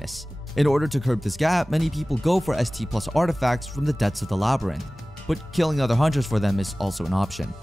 In order to curb this gap, many people go for ST plus artifacts from the depths of the labyrinth, but killing other hunters for them is also an option.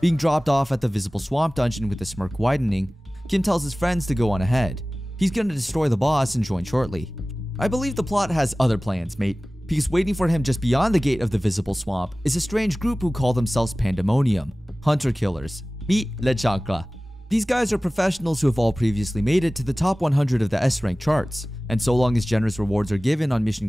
Being dropped off at the visible swamp dungeon with the smirk widening, Kim tells his friends to go on ahead. He's gonna destroy the boss and join shortly. I believe the plot has other plans, mate, because waiting for him just beyond the gate of the visible swamp is a strange group who call themselves Pandemonium, hunter killers. Meet Le Chancla. These guys are professionals who have all previously made it to the top 100 of the S-rank charts, and so long as generous rewards are given on mission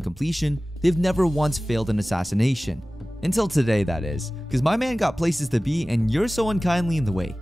completion, they've never once failed an assassination. Until today, that is, because my man got places to be and you're so unkindly in the way.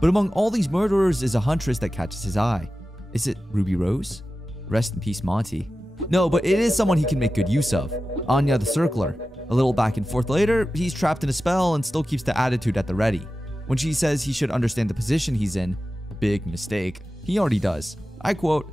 But among all these murderers is a huntress that catches his eye. Is it Ruby Rose? Rest in peace, Monty. No, but it is someone he can make good use of. Anya the Circler. A little back and forth later, he's trapped in a spell and still keeps the attitude at the ready. When she says he should understand the position he's in, big mistake, he already does. I quote,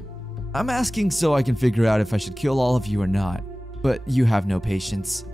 I'm asking so I can figure out if I should kill all of you or not, but you have no patience.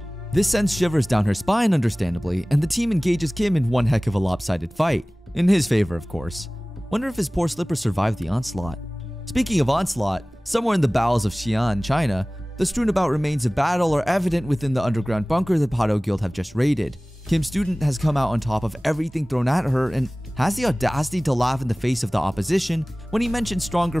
This sends shivers down her spine understandably, and the team engages Kim in one heck of a lopsided fight. In his favor, of course. Wonder if his poor slipper survived the onslaught. Speaking of onslaught, somewhere in the bowels of Xi'an, China, The strewn about remains of battle are evident within the underground bunker the Pado Guild have just raided. Kim's student has come out on top of everything thrown at her and has the audacity to laugh in the face of the opposition when he mentions stronger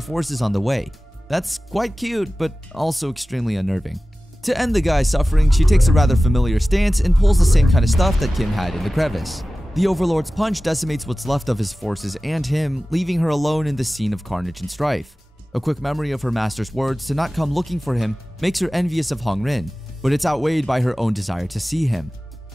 forces on the way. That's quite cute, but also extremely unnerving. To end the guy's suffering, she takes a rather familiar stance and pulls the same kind of stuff that Kim had in the crevice. The Overlord's punch decimates what's left of his forces and him, leaving her alone in the scene of carnage and strife. A quick memory of her master's words to not come looking for him makes her envious of Hong Rin, but it's outweighed by her own desire to see him.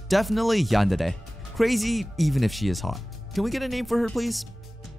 Definitely yandere. Crazy even if she is hot. Can we get a name for her please?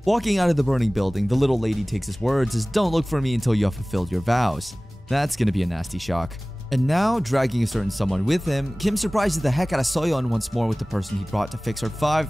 Walking out of the burning building, the little lady takes his words as don't look for me until you have fulfilled your vows. That's gonna be a nasty shock. And now, dragging a certain someone with him, Kim surprises the heck out of Soyeon once more with the person he brought to fix her five...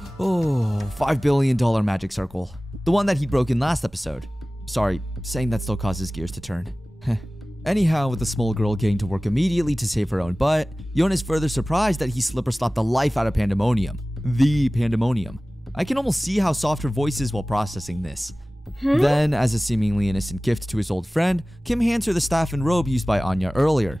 Oh, $5 billion magic circle. The one that he broke in last episode. Sorry, saying that still causes gears to turn. Anyhow, with the small girl getting to work immediately to save her own butt, Yon is further surprised that he slipper slapped the life out of Pandemonium. The Pandemonium. I can almost see how soft her voice is while processing this. Hmm? Then, as a seemingly innocent gift to his old friend, Kim hands her the staff and robe used by Anya earlier,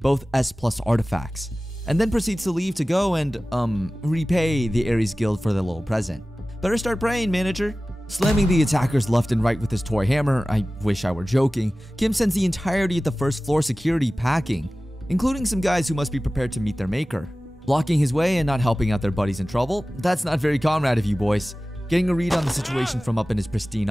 both S plus artifacts, and then proceeds to leave to go and, um, repay the Ares Guild for the little present. Better start praying, manager. Slamming the attackers left and right with his toy hammer, I wish I were joking, Kim sends the entirety of the first floor security packing, including some guys who must be prepared to meet their maker. Blocking his way and not helping out their buddies in trouble, that's not very comrade of you boys. Getting a read on the situation from up in his pristine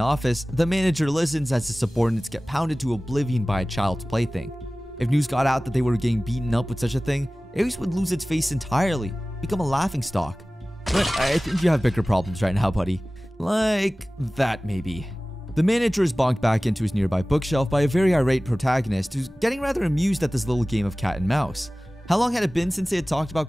office, the manager listens as his subordinates get pounded to oblivion by a child's plaything. If news got out that they were getting beaten up with such a thing, Ares would lose its face entirely, become a laughingstock. But I think you have bigger problems right now, buddy. Like that, maybe. The manager is bonked back into his nearby bookshelf by a very irate protagonist who's getting rather amused at this little game of cat and mouse. How long had it been since they had talked about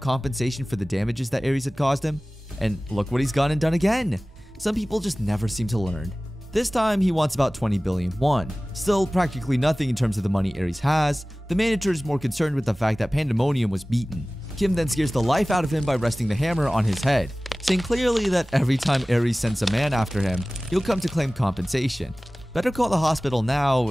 compensation for the damages that Ares had caused him? And look what he's gone and done again. Some people just never seem to learn. This time, he wants about 20 billion won. Still practically nothing in terms of the money Ares has. The manager is more concerned with the fact that Pandemonium was beaten. Kim then scares the life out of him by resting the hammer on his head, saying clearly that every time Ares sends a man after him, he'll come to claim compensation. Better call the hospital now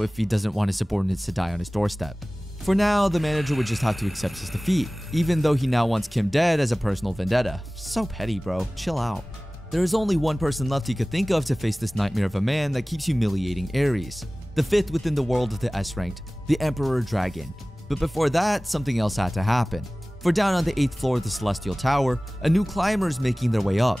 if he doesn't want his subordinates to die on his doorstep. For now, the manager would just have to accept his defeat, even though he now wants Kim dead as a personal vendetta. So petty, bro. Chill out. There is only one person left he could think of to face this nightmare of a man that keeps humiliating Ares. The fifth within the world of the S-ranked, the Emperor Dragon. But before that, something else had to happen. For down on the 8th floor of the Celestial Tower, a new climber is making their way up.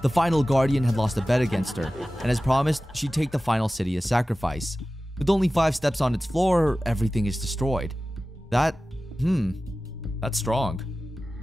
The final Guardian had lost a bet against her, and as promised, she'd take the final city as sacrifice. With only 5 steps on its floor, everything is destroyed. That, hmm, that's strong.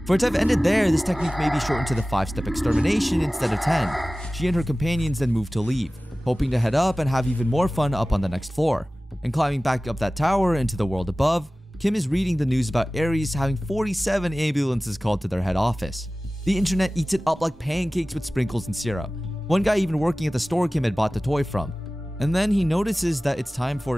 For it to have ended there, this technique may be shortened to the 5-step extermination instead of 10. She and her companions then move to leave, hoping to head up and have even more fun up on the next floor. And climbing back up that tower into the world above, Kim is reading the news about Ares having 47 ambulances called to their head office. The internet eats it up like pancakes with sprinkles and syrup. One guy even working at the store Kim had bought the toy from. And then he notices that it's time for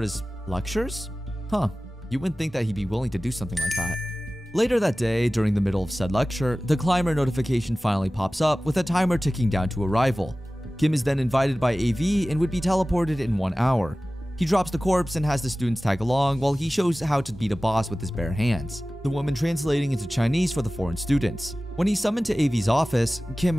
his lectures? Huh, you wouldn't think that he'd be willing to do something like that. Later that day, during the middle of said lecture, the climber notification finally pops up with a timer ticking down to arrival. Kim is then invited by AV and would be teleported in one hour. He drops the corpse and has the students tag along while he shows how to beat a boss with his bare hands, the woman translating into Chinese for the foreign students. When he's summoned to AV's office, Kim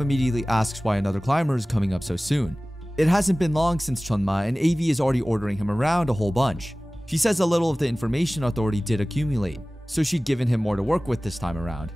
immediately asks why another climber is coming up so soon. It hasn't been long since Chunma and AV is already ordering him around a whole bunch. She says a little of the information Authority did accumulate, so she'd given him more to work with this time around.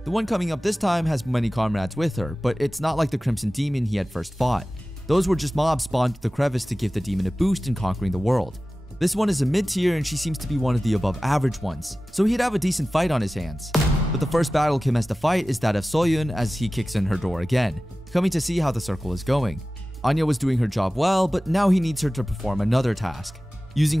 The one coming up this time has many comrades with her, but it's not like the Crimson Demon he had first fought. Those were just mobs spawned to the crevice to give the demon a boost in conquering the world. This one is a mid tier and she seems to be one of the above average ones, so he'd have a decent fight on his hands. But the first battle Kim has to fight is that of Soyun as he kicks in her door again, coming to see how the circle is going. Anya was doing her job well, but now he needs her to perform another task, using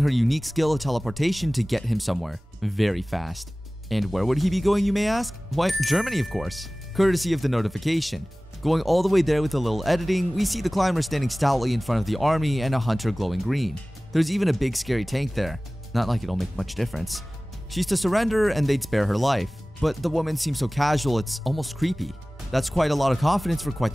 her unique skill of teleportation to get him somewhere very fast. And where would he be going, you may ask? Why, Germany, of course. Courtesy of the notification. Going all the way there with a little editing, we see the climber standing stoutly in front of the army and a hunter glowing green. There's even a big scary tank there. Not like it'll make much difference. She's to surrender and they'd spare her life. But the woman seems so casual, it's almost creepy. That's quite a lot of confidence for quite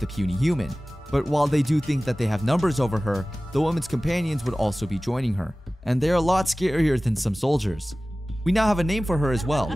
the puny human. But while they do think that they have numbers over her, the woman's companions would also be joining her. And they're a lot scarier than some soldiers. We now have a name for her as well,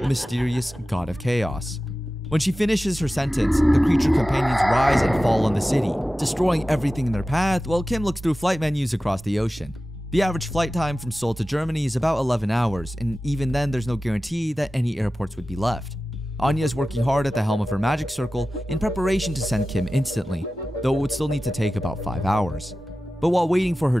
the mysterious God of Chaos. When she finishes her sentence, the creature companions rise and fall on the city, destroying everything in their path while Kim looks through flight menus across the ocean. The average flight time from Seoul to Germany is about 11 hours, and even then there's no guarantee that any airports would be left. Anya is working hard at the helm of her magic circle in preparation to send Kim instantly, though it would still need to take about 5 hours. But while waiting for her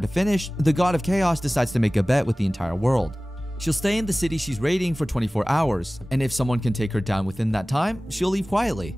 to finish, the God of Chaos decides to make a bet with the entire world. She'll stay in the city she's raiding for 24 hours, and if someone can take her down within that time, she'll leave quietly.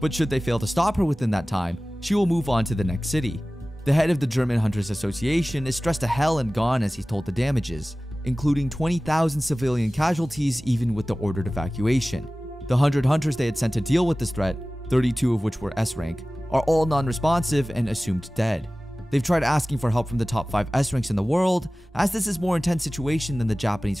But should they fail to stop her within that time, she will move on to the next city. The head of the German Hunters Association is stressed to hell and gone as he's told the damages, including 20,000 civilian casualties even with the ordered evacuation. The 100 hunters they had sent to deal with this threat, 32 of which were S rank, are all non-responsive and assumed dead. They've tried asking for help from the top 5 S ranks in the world, as this is more intense situation than the Japanese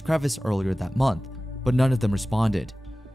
crevice earlier that month, but none of them responded.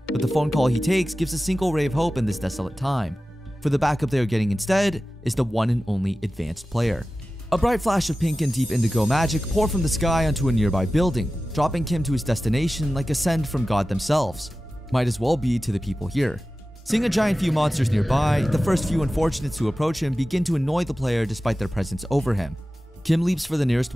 But the phone call he takes gives a single ray of hope in this desolate time, for the backup they are getting instead is the one and only advanced player. A bright flash of pink and deep indigo magic pour from the sky onto a nearby building, dropping Kim to his destination like a send from God themselves. Might as well be to the people here. Seeing a giant few monsters nearby, the first few unfortunates who approach him begin to annoy the player despite their presence over him. Kim leaps for the nearest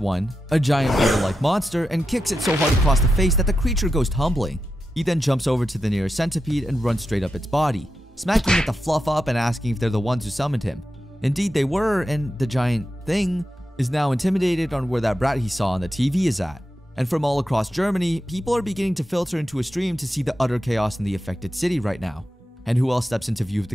one, a giant beetle-like monster, and kicks it so hard across the face that the creature goes tumbling. He then jumps over to the nearest centipede and runs straight up its body, smacking it to fluff up and asking if they're the ones who summoned him. Indeed they were, and the giant thing is now intimidated on where that brat he saw on the TV is at. And from all across Germany, people are beginning to filter into a stream to see the utter chaos in the affected city right now. And who else steps into view of the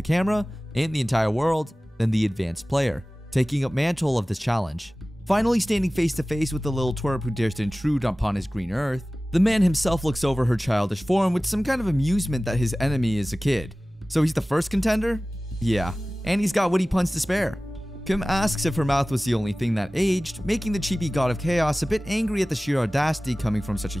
camera and the entire world than the advanced player, taking up mantle of this challenge. Finally standing face to face with the little twerp who dares to intrude upon his green earth, the man himself looks over her childish form with some kind of amusement that his enemy is a kid. So he's the first contender? Yeah, and he's got witty puns to spare. Kim asks if her mouth was the only thing that aged, making the cheapy god of chaos a bit angry at the sheer audacity coming from such a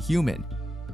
human.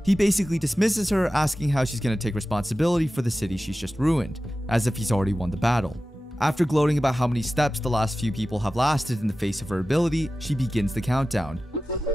He basically dismisses her, asking how she's going to take responsibility for the city she's just ruined, as if he's already won the battle. After gloating about how many steps the last few people have lasted in the face of her ability, she begins the countdown.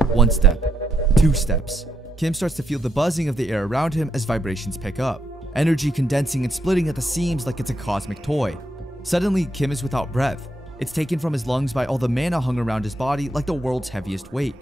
One step, two steps. Kim starts to feel the buzzing of the air around him as vibrations pick up, energy condensing and splitting at the seams like it's a cosmic toy. Suddenly, Kim is without breath. It's taken from his lungs by all the mana hung around his body like the world's heaviest weight.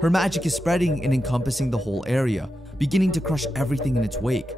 Her magic is spreading and encompassing the whole area, beginning to crush everything in its wake.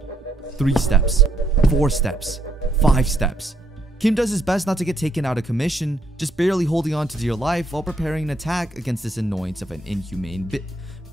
Three steps, four steps, five steps. Kim does his best not to get taken out of commission, just barely holding on to dear life while preparing an attack against this annoyance of an inhumane bit.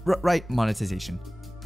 Right, monetization.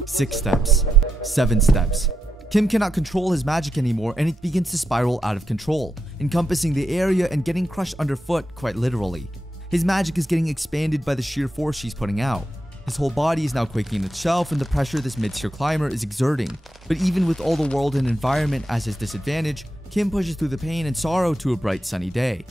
Six steps, seven steps. Kim cannot control his magic anymore and it begins to spiral out of control, encompassing the area and getting crushed underfoot quite literally. His magic is getting expanded by the sheer force she's putting out. His whole body is now quaking in itself from the pressure this mid-tier climber is exerting. But even with all the world and environment as his disadvantage, Kim pushes through the pain and sorrow to a bright sunny day.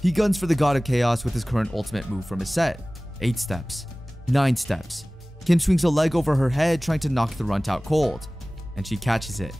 He guns for the God of Chaos with his current ultimate move from his set. 8 steps. 9 steps. Kim swings a leg over her head trying to knock the runt out cold. And she catches it.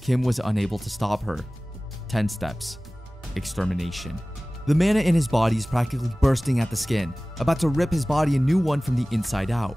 Kim was unable to stop her. 10 steps. Extermination. The mana in his body is practically bursting at the skin, about to rip his body a new one from the inside out.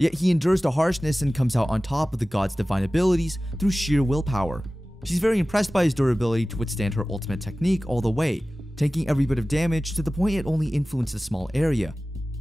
Yet he endures the harshness and comes out on top of the god's divine abilities through sheer willpower. She's very impressed by his durability to withstand her ultimate technique all the way, taking every bit of damage to the point it only influenced a small area.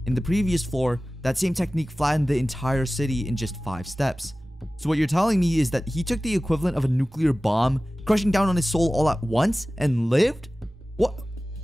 In the previous floor, that same technique flattened the entire city in just 5 steps. So what you're telling me is that he took the equivalent of a nuclear bomb, crushing down on his soul all at once, and lived? What?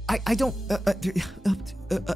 I, I don't, uh, uh, uh, uh,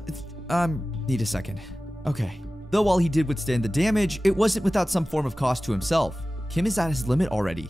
um, need a second. Okay. Though while he did withstand the damage, it wasn't without some form of cost to himself. Kim is at his limit already.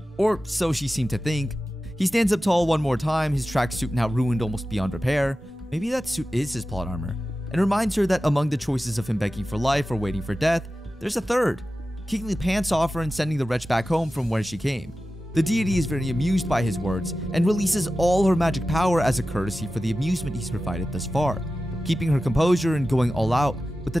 Or so she seemed to think. He stands up tall one more time, his tracksuit now ruined almost beyond repair. Maybe that suit is his plot armor. And reminds her that among the choices of him begging for life or waiting for death, there's a third. Kicking the pants off her and sending the wretch back home from where she came. The deity is very amused by his words and releases all her magic power as a courtesy for the amusement he's provided thus far, keeping her composure and going all out with the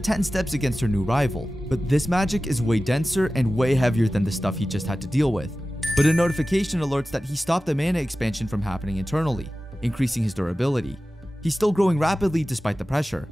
10 steps against her new rival. But this magic is way denser and way heavier than the stuff he just had to deal with. But a notification alerts that he stopped the mana expansion from happening internally, increasing his durability. He's still growing rapidly despite the pressure.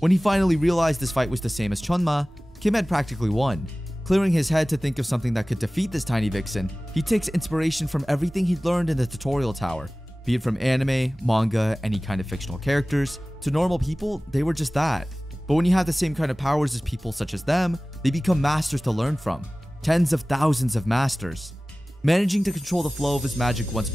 When he finally realized this fight was the same as Chunma, Kim had practically won. Clearing his head to think of something that could defeat this tiny vixen, he takes inspiration from everything he'd learned in the tutorial tower. Be it from anime, manga, any kind of fictional characters, to normal people, they were just that. But when you have the same kind of powers as people such as them, they become masters to learn from. Tens of thousands of masters. Managing to control the flow of his magic once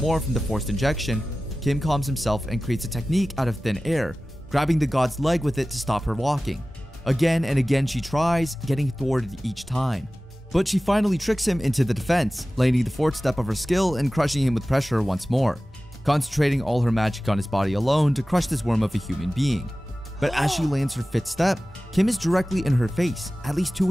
more from the forced injection, Kim calms himself and creates a technique out of thin air, grabbing the god's leg with it to stop her walking. Again and again she tries, getting thwarted each time. But she finally tricks him into the defense, landing the fourth step of her skill and crushing him with pressure once more, concentrating all her magic on his body alone to crush this worm of a human being. But as she lands her fifth step, Kim is directly in her face, at least two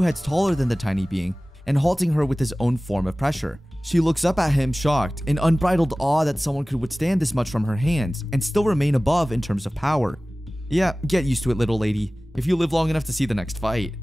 heads taller than the tiny being, and halting her with his own form of pressure. She looks up at him shocked, in unbridled awe that someone could withstand this much from her hands and still remain above in terms of power. Yeah, get used to it, little lady if you live long enough to see the next fight.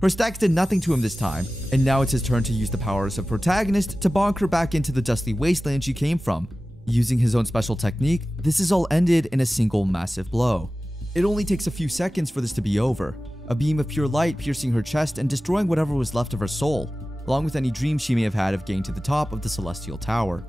Her stacks did nothing to him this time, and now it's his turn to use the powers of protagonist to bonk her back into the dusty wasteland she came from. Using his own special technique, this is all ended in a single massive blow. It only takes a few seconds for this to be over, a beam of pure light piercing her chest and destroying whatever was left of her soul, along with any dreams she may have had of getting to the top of the Celestial Tower.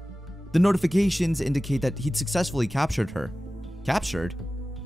The notifications indicate that he'd successfully captured her. Captured?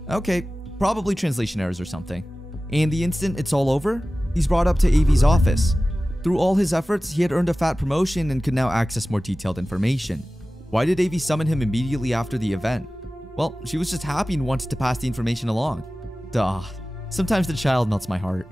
Okay, probably translation errors or something. And the instant it's all over, he's brought up to AV's office. Through all his efforts, he had earned a fat promotion and could now access more detailed information. Why did AV summon him immediately after the event? Well, she was just happy and wanted to pass the information along. Duh. Sometimes the child melts my heart.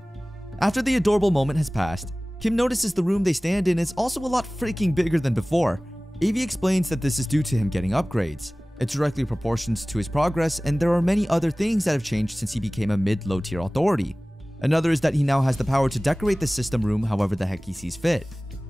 After the adorable moment has passed, Kim notices the room they stand in is also a lot freaking bigger than before. AV explains that this is due to him getting upgrades. It directly proportions to his progress, and there are many other things that have changed since he became a mid-low tier authority. Another is that he now has the power to decorate the system room however the heck he sees fit.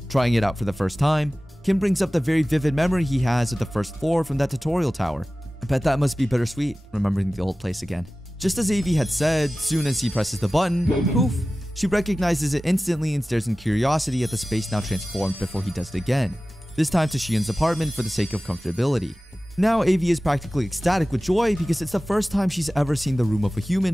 Trying it out for the first time, Kim brings up the very vivid memory he has of the first floor from that tutorial tower. I bet that must be bittersweet, remembering the old place again. Just as AV had said, soon as he presses the button, poof, she recognizes it instantly and stares in curiosity at the space now transformed before he does it again, this time to Shion's apartment for the sake of comfortability. Now AV is practically ecstatic with joy because it's the first time she's ever seen the room of a human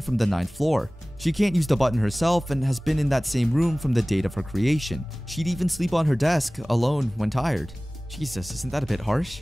from the 9th floor. She can't use the button herself and has been in that same room from the date of her creation. She'd even sleep on her desk, alone, when tired. Jesus, isn't that a bit harsh?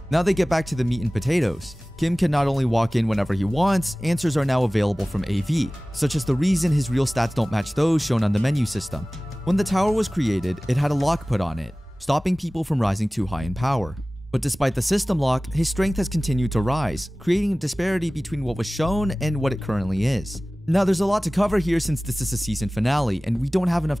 Now they get back to the meat and potatoes. Kim can not only walk in whenever he wants, answers are now available from AV, such as the reason his real stats don't match those shown on the menu system. When the tower was created, it had a lock put on it, stopping people from rising too high in power. But despite the system lock, his strength has continued to rise, creating a disparity between what was shown and what it currently is. Now there's a lot to cover here since this is a season finale and we don't have enough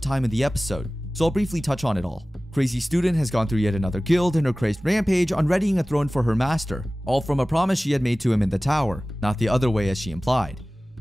time in the episode, so I'll briefly touch on it all. Crazy Student has gone through yet another guild in her crazed rampage on readying a throne for her master, all from a promise she had made to him in the tower, not the other way as she implied.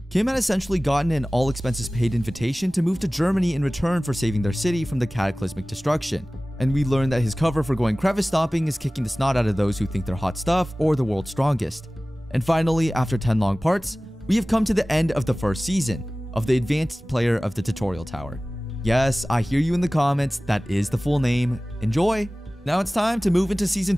Kim had essentially gotten an all expenses paid invitation to move to Germany in return for saving their city from the cataclysmic destruction, and we learn that his cover for going crevice stomping is kicking the snot out of those who think they're hot stuff or the world's strongest. And finally, after 10 long parts, we have come to the end of the first season of the advanced player of the tutorial tower. Yes, I hear you in the comments, that is the full name. Enjoy! Now it's time to move into season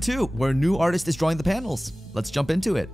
2, where a new artist is drawing the panels. Let's jump into it.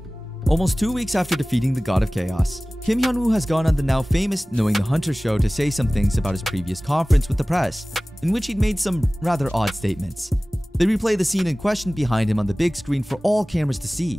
Almost two weeks after defeating the God of Chaos, Kim Hyun-woo has gone on the now famous Knowing the Hunter show to say some things about his previous conference with the press, in which he'd made some rather odd statements. They replay the scene in question behind him on the big screen for all cameras to see.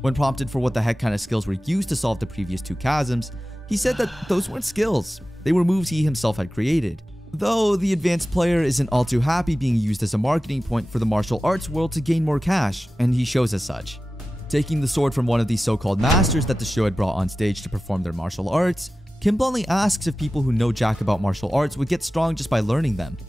When prompted for what the heck kind of skills were used to solve the previous two chasms, he said that those weren't skills, they were moves he himself had created. Though the advanced player isn't all too happy being used as a marketing point for the martial arts world to gain more cash, and he shows as such. Taking the sword from one of these so-called masters that the show had brought on stage to perform their martial arts, Kim bluntly asks if people who know jack about martial arts would get strong just by learning them.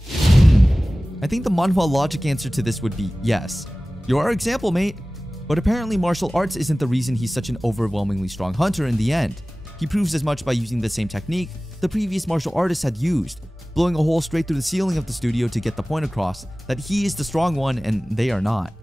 Hmm. I think the manhwa logic answer to this would be yes. You're our example, mate. But apparently martial arts isn't the reason he's such an overwhelmingly strong hunter in the end. He proves as much by using the same technique the previous martial artist had used, blowing a hole straight through the ceiling of the studio to get the point across that he is the strong one and they are not.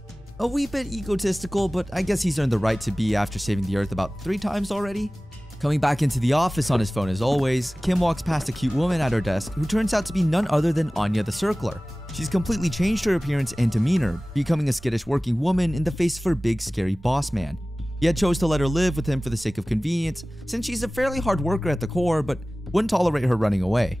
A wee bit egotistical, but I guess he's earned the right to be after saving the earth about three times already. Coming back into the office on his phone as always, Kim walks past a cute woman at her desk who turns out to be none other than Anya the Circler. She's completely changed her appearance and demeanor, becoming a skittish working woman in the face of her big scary boss man. Yet chose to let her live with him for the sake of convenience, since she's a fairly hard worker at the core but wouldn't tolerate her running away.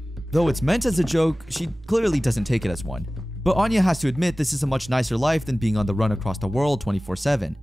Though it's meant as a joke, she clearly doesn't take it as one. But Anya has to admit this is a much nicer life than being on the run across the world 24-7.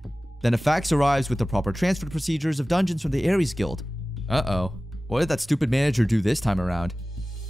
Then a fax arrives with the proper transfer procedures of dungeons from the Ares Guild. Uh-oh. What did that stupid manager do this time around?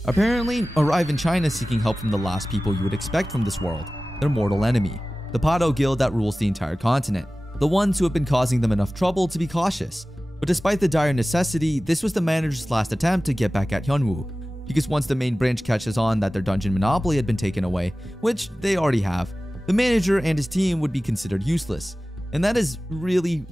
Apparently, arrive in China seeking help from the last people you would expect from this world, their mortal enemy, the Pado Guild that rules the entire continent, the ones who have been causing them enough trouble to be cautious. But despite the dire necessity, this was the manager's last attempt to get back at Hyunwoo, because once the main branch catches on that their dungeon monopoly had been taken away, which they already have, the manager and his team would be considered useless. And that is really,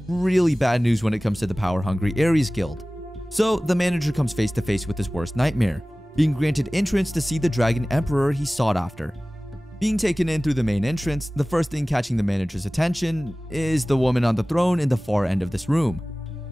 really bad news when it comes to the power-hungry Ares Guild. So the manager comes face to face with his worst nightmare, being granted entrance to see the Dragon Emperor he sought after. Being taken in through the main entrance, the first thing catching the manager's attention is the woman on the throne in the far end of this room.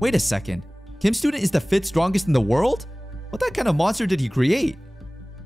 Wait a second, Kim Student is the fifth strongest in the world? What that kind of monster did he create?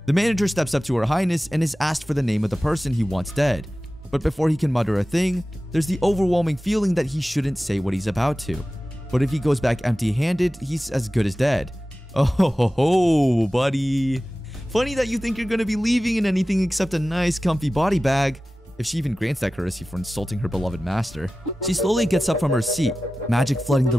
The manager steps up to her highness and is asked for the name of the person he wants dead. But before he can mutter a thing, there's the overwhelming feeling that he shouldn't say what he's about to. But if he goes back empty-handed, he's as good as dead. Oh ho ho buddy. Funny that you think you're gonna be leaving in anything except a nice comfy body bag. If she even grants that courtesy for insulting her beloved master. She slowly gets up from her seat, magic flooding the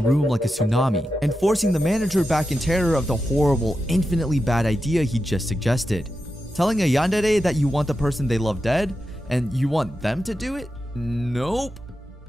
room like a tsunami, and forcing the manager back in terror of the horrible, infinitely bad idea he just suggested. Telling a yandere that you want the person they love dead, and you want them to do it? Nope.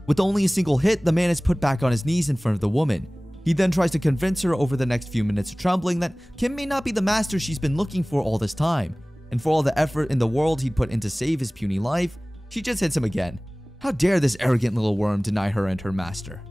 With only a single hit, the man is put back on his knees in front of the woman, he then tries to convince her over the next few minutes of trembling that Kim may not be the master she's been looking for all this time. And for all the effort in the world he'd put in to save his puny life, she just hits him again. How dare this arrogant little worm deny her and her master?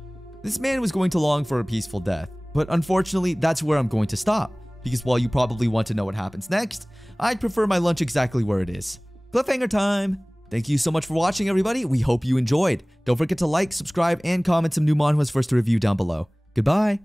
This man was going to long for a peaceful death, but unfortunately that's where I'm going to stop, because while you probably want to know what happens next, I'd prefer my lunch exactly where it is. Cliffhanger time! Thank you so much for watching everybody, we hope you enjoyed. Don't forget to like, subscribe, and comment some new manhwas for us to review down below. Goodbye.